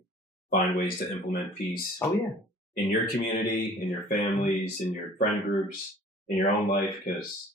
find ways to implement peace Oh yeah. in your community, in your families, in your friend groups, in your own life, because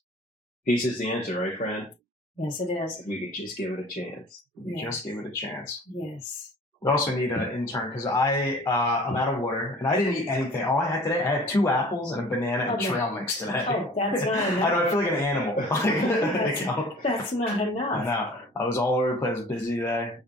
peace is the answer, right, Fran? Yes, it is. If we could just give it a chance. We Yeah. just give it a chance. Yes. We also need an intern because I uh, I'm out of water and I didn't eat anything. All I had today, I had two apples and a banana and trail mix today. Oh, that's not I know. I feel like an animal. That's, that's not enough. No, I was all over the place. Busy today.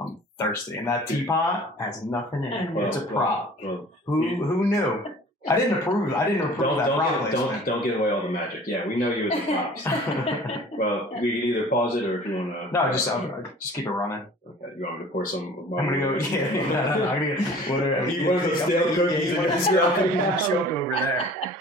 I'm thirsty, and that teapot has nothing in it. Well, it's a prop. Well, Who who knew? I didn't approve. I didn't approve don't that don't prop give, don't don't give away all the magic. Yeah, we know you as the props. well, we can either pause it or if you want to. No, just I'll, I'll just keep it running. Okay, you want me to pour some? of I'm gonna go. mine? Yeah, no, no, no, I'm gonna get what are, Eat one of those stale cookies Yeah, and eat just stale go. cookies. Choke over there.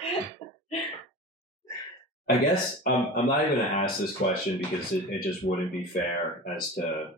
I guess um, I'm not even gonna ask this question because it, it just wouldn't be fair as to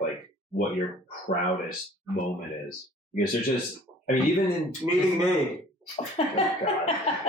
like what your proudest moment is because there's just I mean even in Meeting me.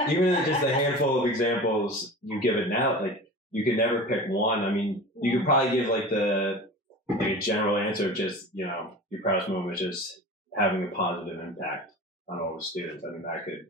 even just a handful of examples you give it now like you can never pick one. I mean you could probably give like the like a general answer of just you know your proudest moment is just having a positive impact on all the students. I mean that could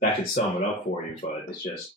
that could sum it up for you, but it's just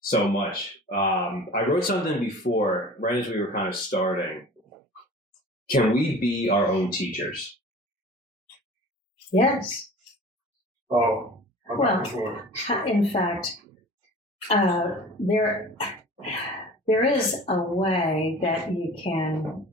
so much. Um, I wrote something before, right as we were kind of starting. Can we be our own teachers? yes. Oh, I'm Well. In fact, uh, there there is a way that you can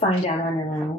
find out on your own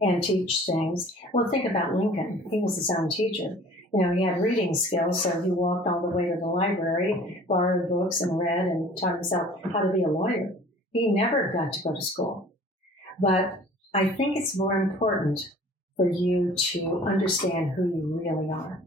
and teach things. Well, think about Lincoln. He was his own teacher. You know, he had reading skills, so he walked all the way to the library, borrowed books, and read, and taught himself how to be a lawyer. He never got to go to school. But I think it's more important for you to understand who you really are.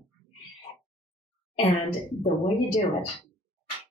And the way you do it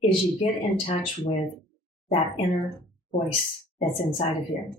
is you get in touch with that inner voice that's inside of you.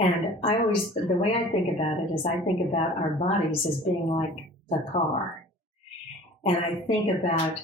And I always, the way I think about it is I think about our bodies as being like the car. And I think about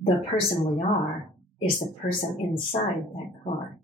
the person we are is the person inside that car.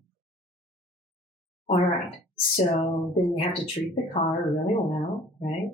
All right. So then you have to treat the car really well, right?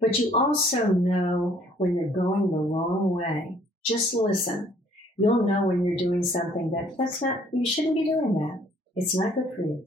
But you also know when you're going the wrong way. Just listen. You'll know when you're doing something that that's not, you shouldn't be doing that. It's not good for you.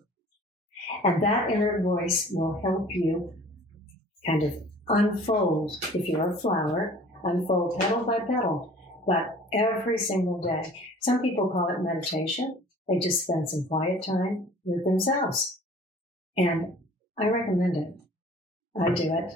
And that inner voice will help you kind of unfold, if you're a flower, unfold petal by petal, but every single day. Some people call it meditation. They just spend some quiet time with themselves. And I recommend it. I do it.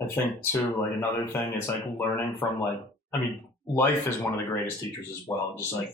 I think too, like another thing is like learning from like, I mean, life is one of the greatest teachers as well. Just like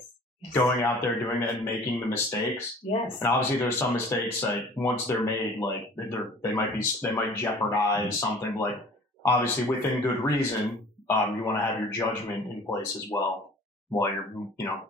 going out there doing it and making the mistakes. Yes. And obviously, there's some mistakes like once they're made, like they're they might be they might jeopardize something. Like obviously, within good reason, um, you want to have your judgment in place as well while you're you know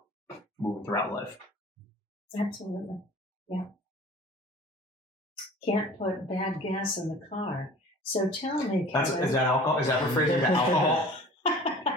moving throughout life. Absolutely. Yeah. can't put bad gas in the car. So tell me, That's is that alcohol? Is that rephrasing to alcohol?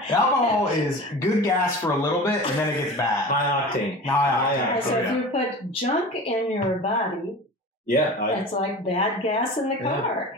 alcohol is good gas for a little bit, and then it gets bad. High octane. High And octane. so if you put junk in your body, Yeah, I, it's like bad gas in the Yeah. car.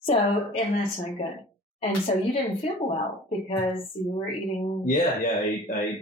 So, and that's not good. And so you didn't feel well because you were eating. yeah, yeah. I, I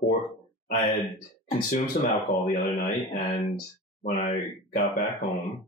pour. I had consumed some alcohol the other night, and when I got back home,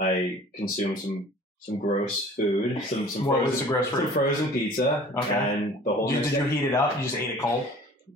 I consumed some some gross food, some some What frozen, was the gross some food? frozen pizza, Okay. and the whole Did, you, did you heat it up? You just ate it cold.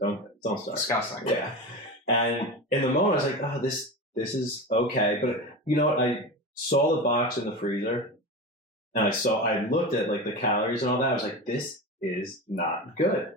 don't don't start. Disgusting. Yeah. And in the moment, I was like, oh, this this is okay. But you know what? I saw the box in the freezer, and I saw I looked at like the calories and all that. I was like, this is not good.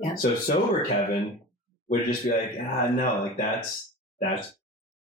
Yeah. So sober Kevin would just be like, ah, no, like that's that's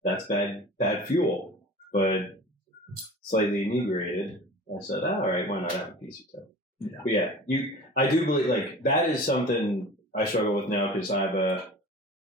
that's bad bad fuel. But slightly inebriated, I said, ah, oh, all right, why not have a piece or two? Yeah. But yeah, you, I do believe like that is something I struggle with now because I have a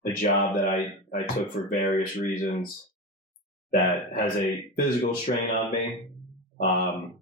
a job that I I took for various reasons that has a physical strain on me. Um,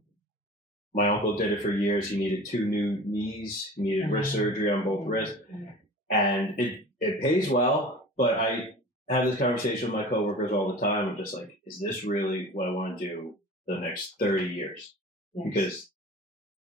my uncle did it for years. He needed two new knees. He needed wrist mm-hmm. surgery on both wrists, mm-hmm. and it it pays well. But I have this conversation with my coworkers all the time. I'm just like, is this really what I want to do the next thirty years? Yes. Because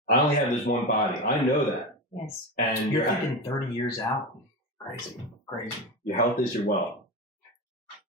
I only have this one body. I know that, yes. and You're your, thinking 30 years out. Crazy. Crazy. your health is your wealth.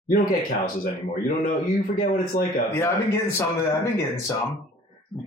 You don't get calluses anymore. You don't know. You forget what it's like out Yeah, I've been getting some of that. I've been getting some.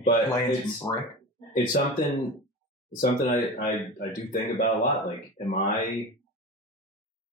But Laying it's, some brick. it's something it's something I, I I do think about a lot. Like, am I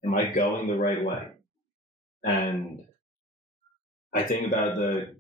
am I going the right way? And I think about the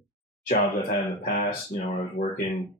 jobs I've had in the past. You know, when I was working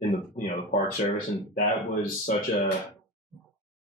in the you know the park service, and that was such a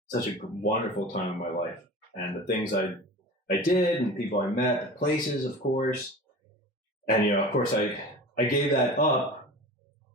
such a wonderful time in my life. And the things I I did, and people I met, the places, of course, and you know, of course, I I gave that up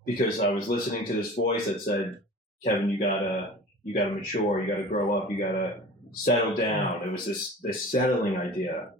because I was listening to this voice that said, "Kevin, you gotta you gotta mature, you gotta grow up, you gotta settle down." It was this this settling idea,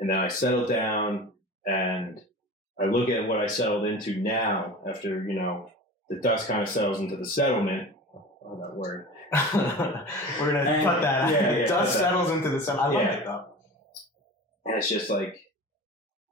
and then I settled down, and I look at what I settled into now after you know the dust kind of settles into the settlement. Oh, that word. We're gonna cut that. yeah, yeah, Dust cut that. settles into the sun. I like Yeah. it though. and it's just like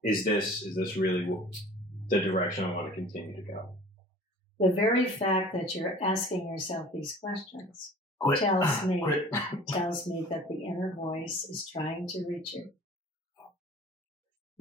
is this is this really the direction i want to continue to go The very fact that you're asking yourself these questions Quit. tells me Quit. tells me that the inner voice is trying to reach you.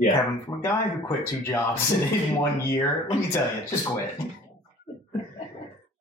Yeah Kevin, from a guy who quit two jobs in one year, let me tell you, just quit.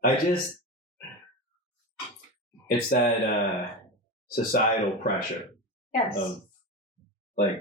i just it's that uh societal pressure Yes. of like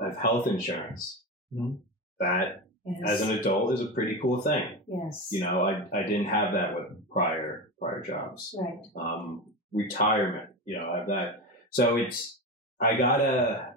of health insurance Mhm. that yes. as an adult is a pretty cool thing yes. you know i i didn't have that with prior prior jobs Right. um, retirement. You know, I have that. So it's I gotta.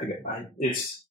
I, got- I, it's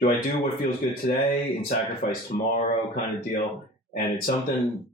do I do what feels good today and sacrifice tomorrow kind of deal, and it's something.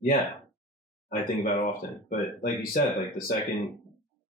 Yeah, I think about often. But like you said, like the second,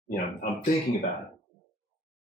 you know, I'm thinking about it.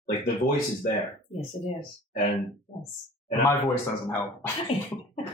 Like the voice is there, Yes, it is. and Yes. And My voice doesn't help.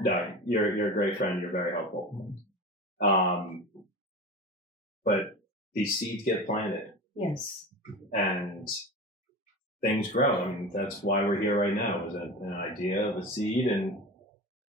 no, you're you're a great friend. You're very helpful. Um, but these seeds get planted. yes. and things grow. I mean, that's why we're here right now. Is an, an idea of a seed, and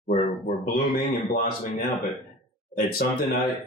we're we're blooming and blossoming now. But it's something I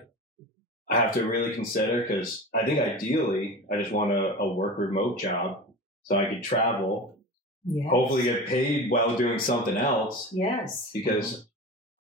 I have to really consider because I think ideally I just want a, a work remote job so I could travel, Yes. hopefully get paid while doing something else. Yes. Because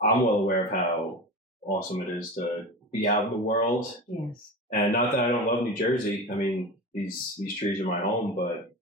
I'm well aware of how awesome it is to be out in the world Yes. and not that I don't love New Jersey. I mean, these these trees are my home, but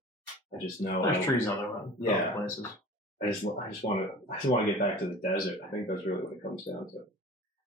I just know There's I, trees other, Yeah. other places. I just I just want to I just want to get back to the desert. I think that's really what it comes down to.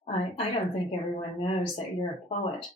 I, I don't think everyone knows that you're a poet.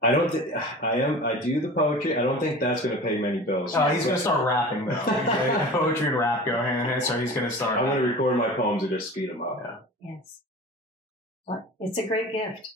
I don't think I am. I do the poetry. I don't think that's going to pay many bills. Oh, he's gonna start rapping though. Okay? Poetry and rap go hand in hand, so he's gonna start. I'm going to record my poems and just speed them up. Yeah. Yes. But it's a great gift.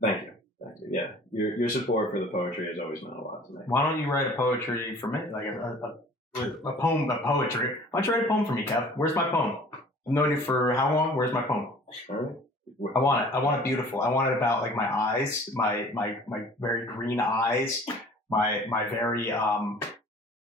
Thank you. Thank you. Yeah, your your support for the poetry has always meant a lot to me. Why don't you write a poetry for me, like a, a, a a poem about poetry. Why don't you write a poem for me, Kev? Where's my poem? I've known you for how long? Where's my poem? All right. I want it. I want it beautiful. I want it about like my eyes, my my my very green eyes, my my very um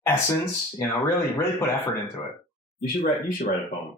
essence. You know, really really put effort into it. You should write. You should write a poem.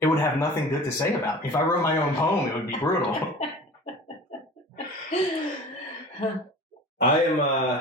It would have nothing good to say about me. If I wrote my own poem, it would be brutal. I am. Uh,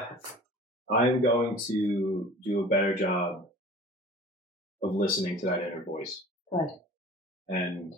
I am going to do a better job of listening to that inner voice. Good. And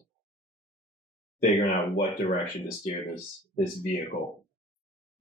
figuring out what direction to steer this this vehicle.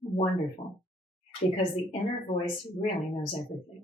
Wonderful. Because the inner voice really knows everything.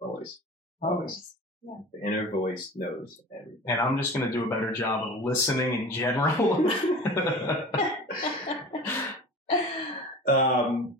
Always, Always. Yeah. the inner voice knows everything. and I'm just gonna do a better job of listening in general. Um,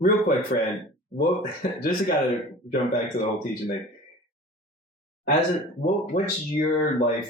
real quick, Fran. What? Just to of jump back to the whole teaching thing. As a what? What's your life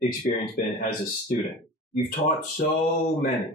experience been as a student? You've taught so many,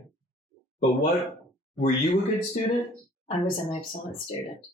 but what were you a good student? I was an excellent student.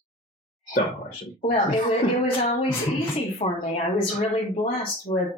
Dumb question. Well, it was, it was always easy for me. I was really blessed with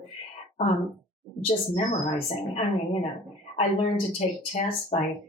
um, just memorizing. I mean, you know, I learned to take tests by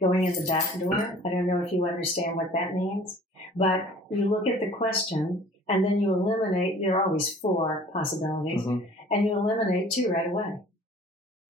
going in the back door. I don't know if you understand what that means, but you look at the question and then you eliminate, there are always four possibilities, Mhm. and you eliminate two right away.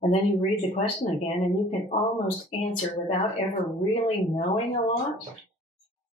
And then you read the question again and you can almost answer without ever really knowing a lot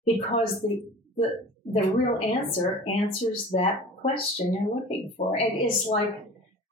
because the, the, the real answer answers that question you're looking for. It is like,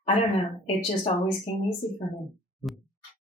I don't know, it just always came easy for me.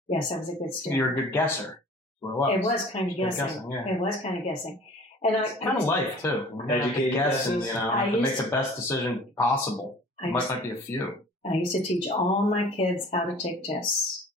Yes, I was a good student. You're a good guesser. That's what It was kind of Good guessing. guessing, yeah. It was kind of guessing. And I, It's kind of life too. You have to Educated guess and you know I to make used the best decision possible. I Might used, might be a few. I used to teach all my kids how to take tests.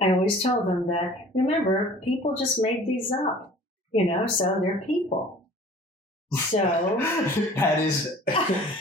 I always told them that, remember, people just made these up, you know, so they're people. So, that is.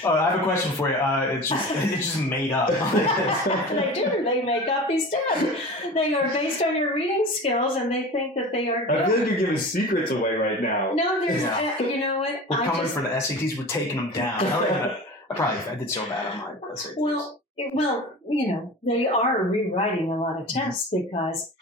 Oh, I have a question for you. Uh, it's just it's just made up. they do. They make up these tests. They are based on your reading skills, and they think that they are I feel like you're giving secrets away right now. No, there's. Yeah. Uh, you know what? We're I coming just, for the SATs. We're taking them down. I, don't I probably I did so bad on my SATs. Well, it- well, you know, they are rewriting a lot of tests because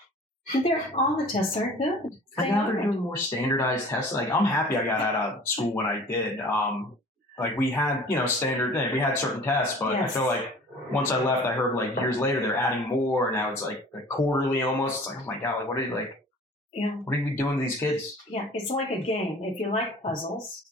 they're all the tests aren't good. I They now they're doing more standardized tests. Like I'm happy I got out of school when I did. Um, like we had, you know, standard. We had certain tests, but I feel like once I left, I heard like years later they're adding more. Now it's like quarterly almost. It's like oh my god, like what are you like? Yeah. What are we doing to these kids? Yeah, it's like a game. If you like puzzles,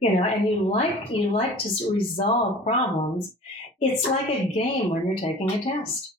you know, and you like you like to resolve problems, it's like a game when you're taking a test.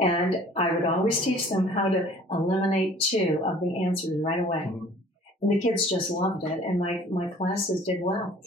And I would always teach them how to eliminate two of the answers right away. Mhm. And the kids just loved it, and my, my classes did well.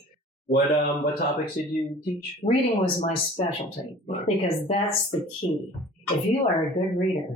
What um what topics did you teach? Reading was my specialty Right. because that's the key. If you are a good reader,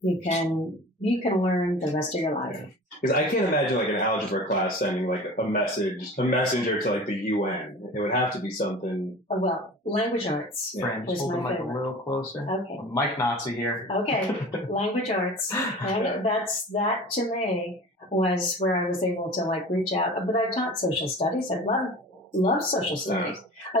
you can you can learn the rest of your life. Because I can't imagine like an algebra class sending like a message, a messenger to like the UN. It would have to be something. Oh, well, language arts. Yeah. Fran, Was just hold the mic a little closer. Okay. Mike Nazi here. Okay. language arts. And that's that to me was where I was able to like reach out. But I taught social studies. I love love social studies. I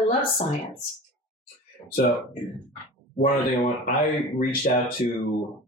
love science. So one other thing I want, I reached out to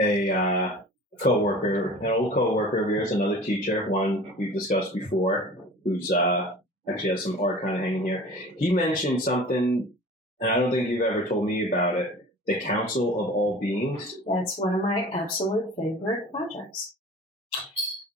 a uh, coworker, an old coworker of yours, another teacher, one we've discussed before, who's uh, actually has some art kind of hanging here. He mentioned something, and I don't think you've ever told me about it. The Council of All Beings. That's one of my absolute favorite projects.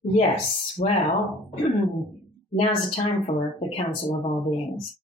Yes, well, now's the time for the Council of All Beings.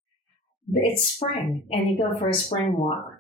It's spring, and you go for a spring walk.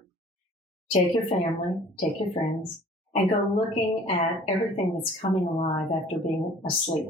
Take your family, take your friends, and go looking at everything that's coming alive after being asleep.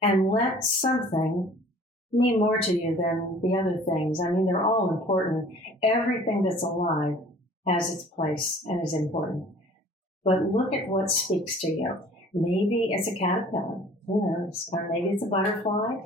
And let something mean more to you than the other things. I mean, they're all important. Everything that's alive has its place and is important. But look at what speaks to you. Maybe it's a caterpillar, who knows? Or maybe it's a butterfly,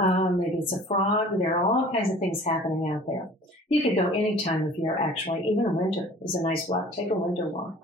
um, maybe it's a frog. There are all kinds of things happening out there. You could go any time of year, actually. Even winter is a nice walk. Take a winter walk.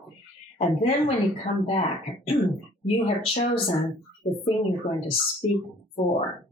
And then when you come back, you have chosen the thing you're going to speak for.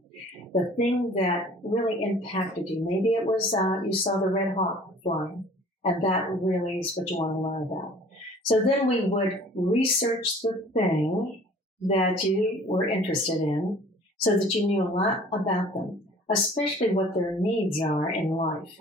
the thing that really impacted you. Maybe it was uh, you saw the red hawk flying, and that really is what you want to learn about. So then we would research the thing that you were interested in so that you knew a lot about them, especially what their needs are in life,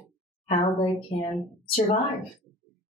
how they can survive.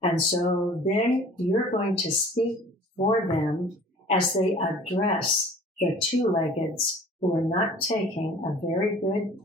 And so then you're going to speak for them as they address the two leggeds who are not taking a very good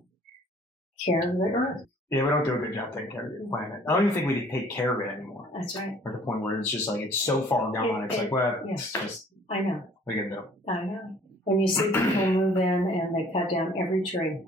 care of the earth. Yeah, we don't do a good job taking care of the planet. I don't even think we take care of it anymore. That's right. At the point where it's just like it's so far gone. It- it's it- like, well, yeah. it's just I know. we can do. I know. When you see people move in and they cut down every tree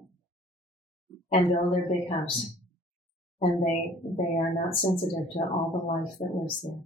and build their big house, and they they are not sensitive to all the life that lives there.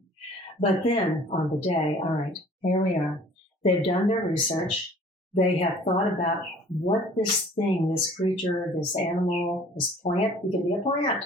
But then on the day, all right, here we are. They've done their research. They have thought about what this thing, this creature, this animal, this plant, you could be a plant.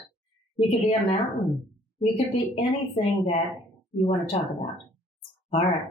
You could be a mountain. You could be anything that you want to talk about. All right.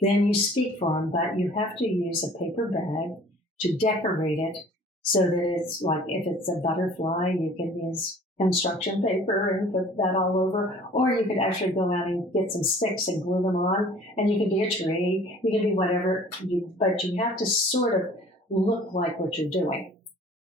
Then you speak for them, but you have to use a paper bag to decorate it so that it's like if it's a butterfly, you can use construction paper and put that all over, or you could actually go out and get some sticks and glue them on, and you can be a tree, you can be whatever, you, but you have to sort of look like what you're doing.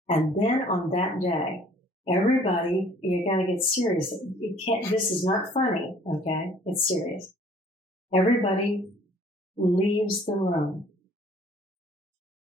And then on that day, everybody, you got to get serious. Can't. This is not funny, okay? It's serious. Everybody leaves the room,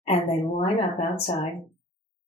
and they line up outside.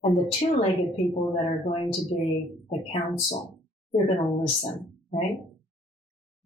And the two-legged people that are going to be the council, they're going to listen, right?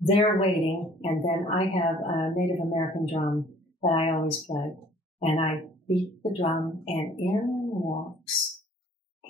They're waiting, and then I have a Native American drum that I always play, and I beat the drum, and in walks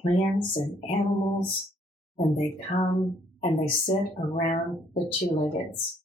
plants and animals, and they come and they sit around the two-leggeds.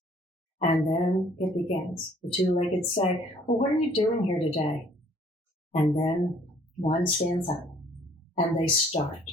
And then it begins. The two leggeds say, well, what are you doing here today? And then one stands up and they start.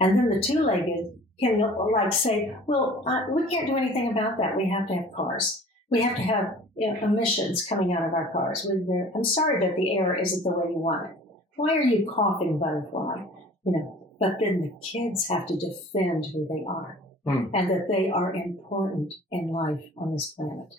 And then the two-legged can like say, well, uh, we can't do anything about that. We have to have cars. We have to have you know, emissions coming out of our cars. I'm sorry that the air isn't the way you want it. Why are you coughing, butterfly? You know, but then the kids have to defend who they are Hmm. and that they are important in life on this planet.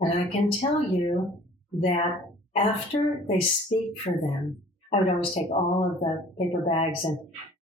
And I can tell you that after they speak for them, I would always take all of the paper bags and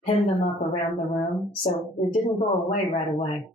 pin them up around the room. So it didn't go away right away.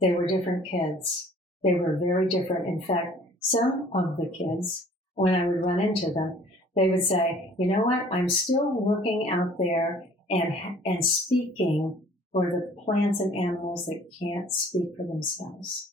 They were different kids. They were very different. In fact, some of the kids, when I would run into them, they would say, you know what? I'm still looking out there and, and speaking for the plants and animals that can't speak for themselves.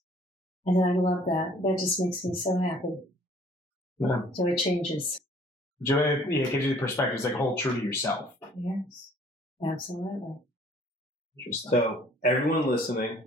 And I love that. That just makes me so happy. So it changes. So it, yeah, it gives you the perspective. It's like hold true to yourself. Yes, absolutely. Interesting. So everyone listening,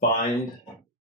find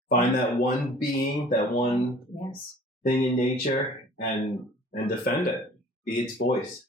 find that one being, that one Yes. thing in nature, and and defend it. Be its voice.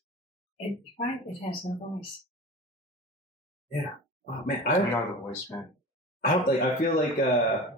It, right. It has no voice. Yeah. Oh man, I I got the voice, man. I don't like. I feel like. uh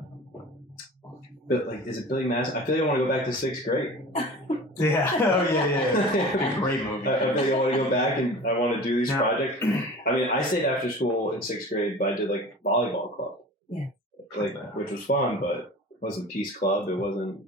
but like, is it Billy Madison? I feel like I want to go back to sixth grade. Yeah. Oh yeah, yeah. yeah. Great movie. I, I like I want to go back and I want to do these Yeah. projects. I mean, I stayed after school in sixth grade, but I did like volleyball club. Yeah. Like, which was fun, but it wasn't peace club. It wasn't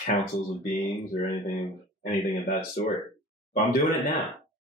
councils of beings or anything, anything of that sort. But I'm doing it now.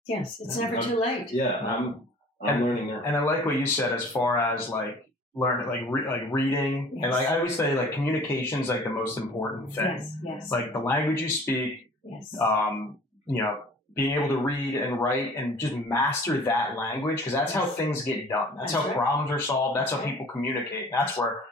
Yes. It's never too late. Yeah, I'm. I'm And- learning now. And I like what you said as far as like learn like re- like reading and like I always say like communication is like the most important thing. Yes. Yes. Like the language you speak, yes. um, you know, being able to read and write and just master that language because that's how things get done. That's, That's how right. problems are solved. That's how people communicate. That's where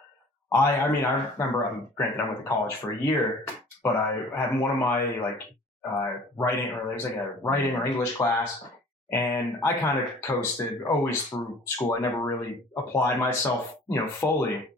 I, I mean, I remember. I'm granted, I went to college for a year, but I had one of my like uh, writing or it was like a writing or English class, and I kind of coasted always through school. I never really applied myself, you know, fully.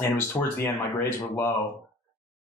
And it was towards the end, my grades were low,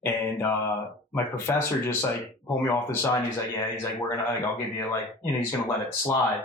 and uh, my professor just like pulled me off the side. And he's like, "Yeah," he's like, "We're gonna, like, I'll give you like, you know, he's gonna let it slide."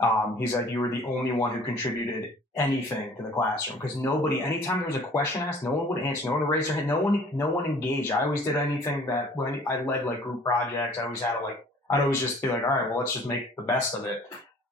Um, he's like, "You were the only one who contributed anything to the classroom because nobody, anytime there was a question asked, no one would answer, no one raised their hand, no one, no one engaged. I always did anything that when I led like group projects, I always had to like." I'd always just be like, all right, well, let's just make the best of it.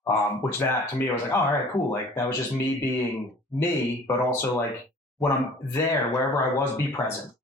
Um, which that to me, I was like, oh, all right, cool. Like that was just me being me, but also like when I'm there, wherever I was, be present.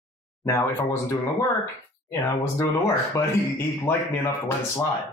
Now, if I wasn't doing the work, you know, I wasn't doing the work, but he, he liked me enough to let it slide.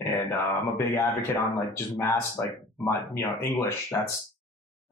And uh, I'm a big advocate on like just mass, like my, you know, English. That's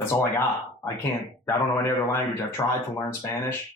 that's all I got. I can't. I don't know any other language. I've tried to learn Spanish,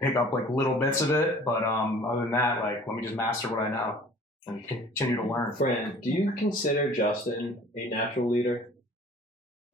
pick up like little bits of it, but um, other than that, like let me just master what I know and continue to learn. Fran, do you consider Justin a natural leader?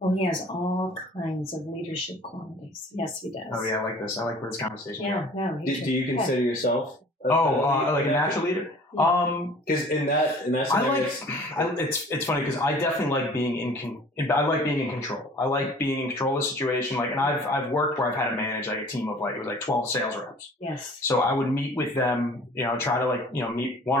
Oh, he has all kinds of leadership qualities. Yes, he does. Oh yeah, I like this. I like where this conversation. Yeah, goes. no. he Do, should- do you yeah. consider yourself? a- Oh, uh, like a natural leader. Um, Because in that in that I like. I, it's it's funny because I definitely like being in. Con, I like being in control. I like being in control of the situation. Like, and I've I've worked where I've had to manage like a team of like it was like twelve sales reps. Yes. So I would meet with them. You know, try to like you know meet one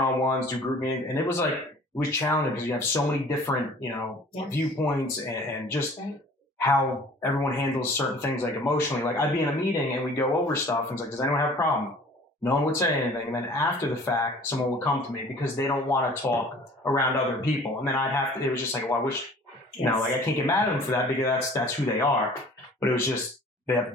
on ones, do group meetings, and it was like it was challenging because you have so many different you know Yeah. viewpoints and, and just Right. how everyone handles certain things like emotionally. Like I'd be in a meeting and we'd go over stuff and it's like, does anyone have a problem? No one would say anything. And then after the fact, someone would come to me because they don't want to talk around other people. And then I'd have to, it was just like, well, I wish, you know, like I can't get mad at them for that because that's, that's who they are. But it was just that,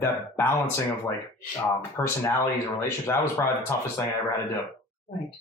that balancing of like um, personalities and relationships. That was probably the toughest thing I ever had to do. Right.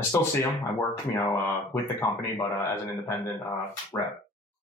I still see them. I work, you know, uh, with the company, but uh, as an independent uh, rep.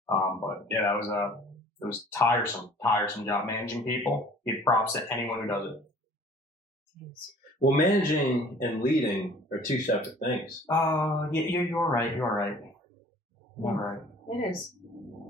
Um, but yeah, that was a it was tiresome, tiresome job managing people. Give props to anyone who does it. Yes. well, managing and leading are two separate things. Uh, yeah, you're you're right. You're right. You're right. It is.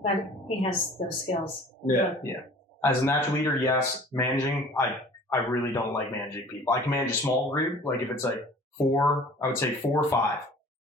But he has those skills. Yeah, yeah. As a natural leader, yes. Managing, I I really don't like managing people. I can manage a small group, like if it's like four, I would say four or five.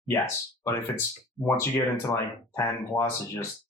Yes, but if it's once you get into like ten plus, it's just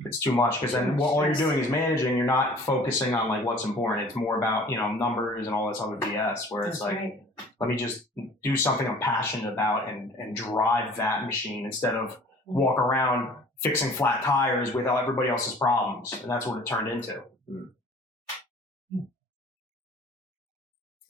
it's too much because then what, all you're doing is managing. You're not focusing on like what's important. It's more about you know numbers and all this other BS. Where it's That's like right. let me just do something I'm passionate about and and drive that machine instead of mm-hmm. walk around fixing flat tires with everybody else's problems. And that's what it turned into. Hmm.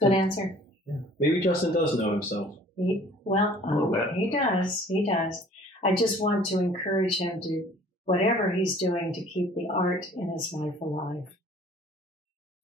Good answer. Maybe Justin does know himself. He, well, A little um, bit. he does. He does. I just want to encourage him to whatever he's doing to keep the art in his life alive.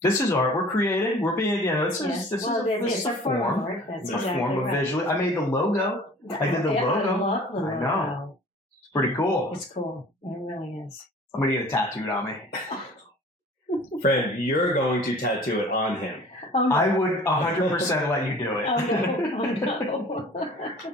This is art. We're creating. We're being, you know, this is Yes. this well, is a, it- this is a form of form. That's a exactly form of right. visually. I made the logo. I did the Yeah, logo. I love the I logo. know. It's pretty cool. It's cool. It really is. I'm gonna get it tattooed on me. Friend, you're going to tattoo it on him. Oh no! I would 100% let you do it. oh no! Oh no!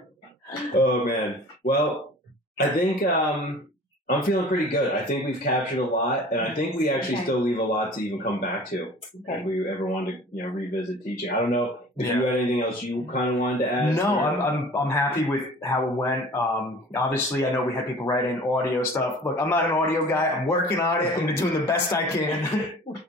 Oh man. Well, I think um, I'm feeling pretty good. I think we've captured a lot, and I think we actually Okay. still leave a lot to even come back to okay. if we ever wanted to, you know, revisit teaching. I don't know if you Yeah. had anything else you kind of wanted to add. No, or- I'm, I'm I'm happy with how it went. Um, obviously, I know we had people write in audio stuff. Look, I'm not an audio guy. I'm working on it. I'm doing the best I can.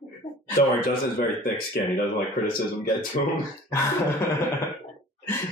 Don't worry, Justin's very thick skinned. He doesn't let criticism get to him.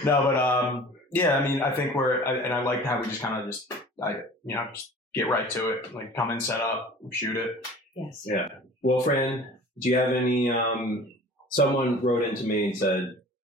no, but um, yeah, I mean, I think we're, I, and I like how we just kind of just, I, you know, just get right to it. Like, come in, set up, shoot it. Yes. Yeah. Well, Fran, do you have any? Um, someone wrote into me and said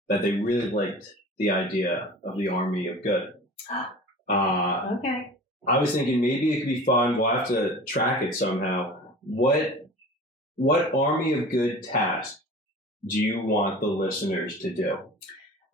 that they really liked the idea of the army of good. Uh, Okay. I was thinking maybe it could be fun. We'll have to track it somehow. What what army of good tasks do you want the listeners to do?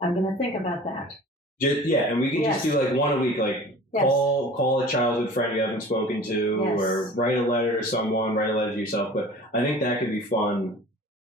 I'm going to think about that. Just, yeah, and we can just do like one a week, like Yes. call call a childhood friend you haven't spoken to, Yes. or write a letter to someone, write a letter to yourself. But I think that could be fun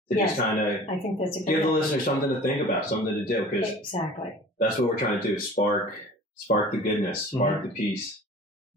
to Yes. just kind of I think that's a good. give the listener something to think about, something to do, because Exactly. that's what we're trying to do: spark spark the goodness, spark the peace.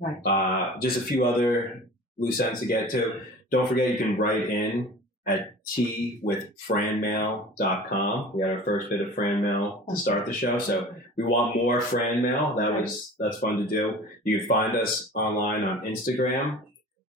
Right. Uh, just a few other loose ends to get to. Don't forget you can write in at tea with franmail.com. We had our first bit of Fran mail to start the show, so we want more Fran mail. That was that's fun to do. You can find us online on Instagram,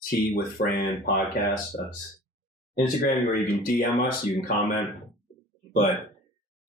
Tea with Fran podcast. That's Instagram where you can DM us, you can comment, but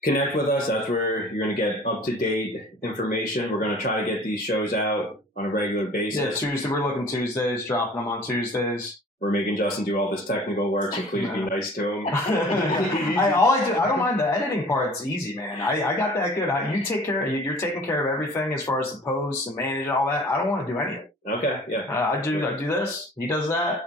connect with us. That's where you're going to get up to date information. We're going to try to get these shows out on a regular basis. Yeah, basis. Tuesday. We're looking Tuesdays, dropping them on Tuesdays. We're making Justin do all this technical work, so please be nice to him. I, all I do, I don't mind the editing part. It's easy, man. I, I got that good. I, you take care. You're taking care of everything as far as the posts and manage all that. I don't want to do any of it. Okay, yeah. Uh, I do. I do this. He does that.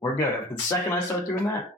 We're good. The second I start doing that,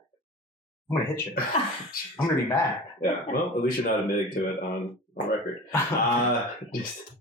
I'm gonna hit you. I'm gonna be mad. Yeah, well, at least you're not admitting to it on, on record. Uh, just,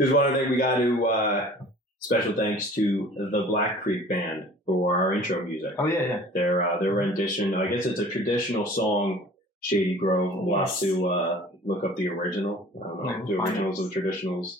just one other thing, we got to uh, special thanks to the Black Creek Band for our intro music. oh yeah, yeah. Their uh, their rendition, I guess it's a traditional song, Shady Grove. We'll have to uh, look up the original. I don't know Yeah, if the originals of traditionals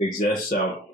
exist. So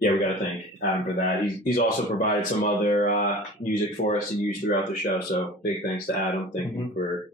yeah, we got to thank Adam for that. He's he's also provided some other uh, music for us to use throughout the show. So big thanks to Adam. Thank you for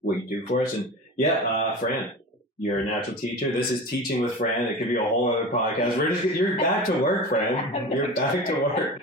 what you do for us. And yeah, uh, Fran, you're a natural teacher. This is teaching with Fran. It could be a whole other podcast. We're just you're back to work, Fran. You're back to work.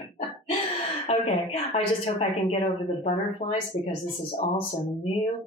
Okay, I just hope I can get over the butterflies because this is also new.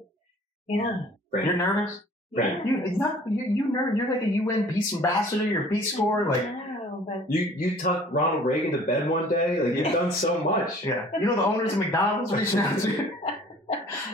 Yeah. Fran, You're nervous. Right. You it's not you. You nerd. You're like a UN peace ambassador. You're a peace corps. Like no, but You you tucked Ronald Reagan to bed one day. Like you've done so much. yeah. You know the owners of McDonald's reaching out to you.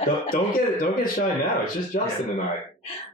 Don't, don't get don't get shy now. It's just Justin and I.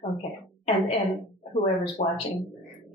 okay, and and whoever's watching,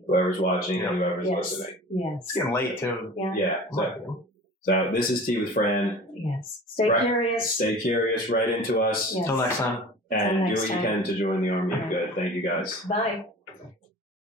Whoever's watching and whoever's Yes. listening. yes, It's getting late too. yeah, Yeah. So, so this is Tea with Fran. yes. Stay Right. curious. Stay curious. Write into us Yes. Until next time. and do next what you can to join the army of good. Thank you guys. Bye.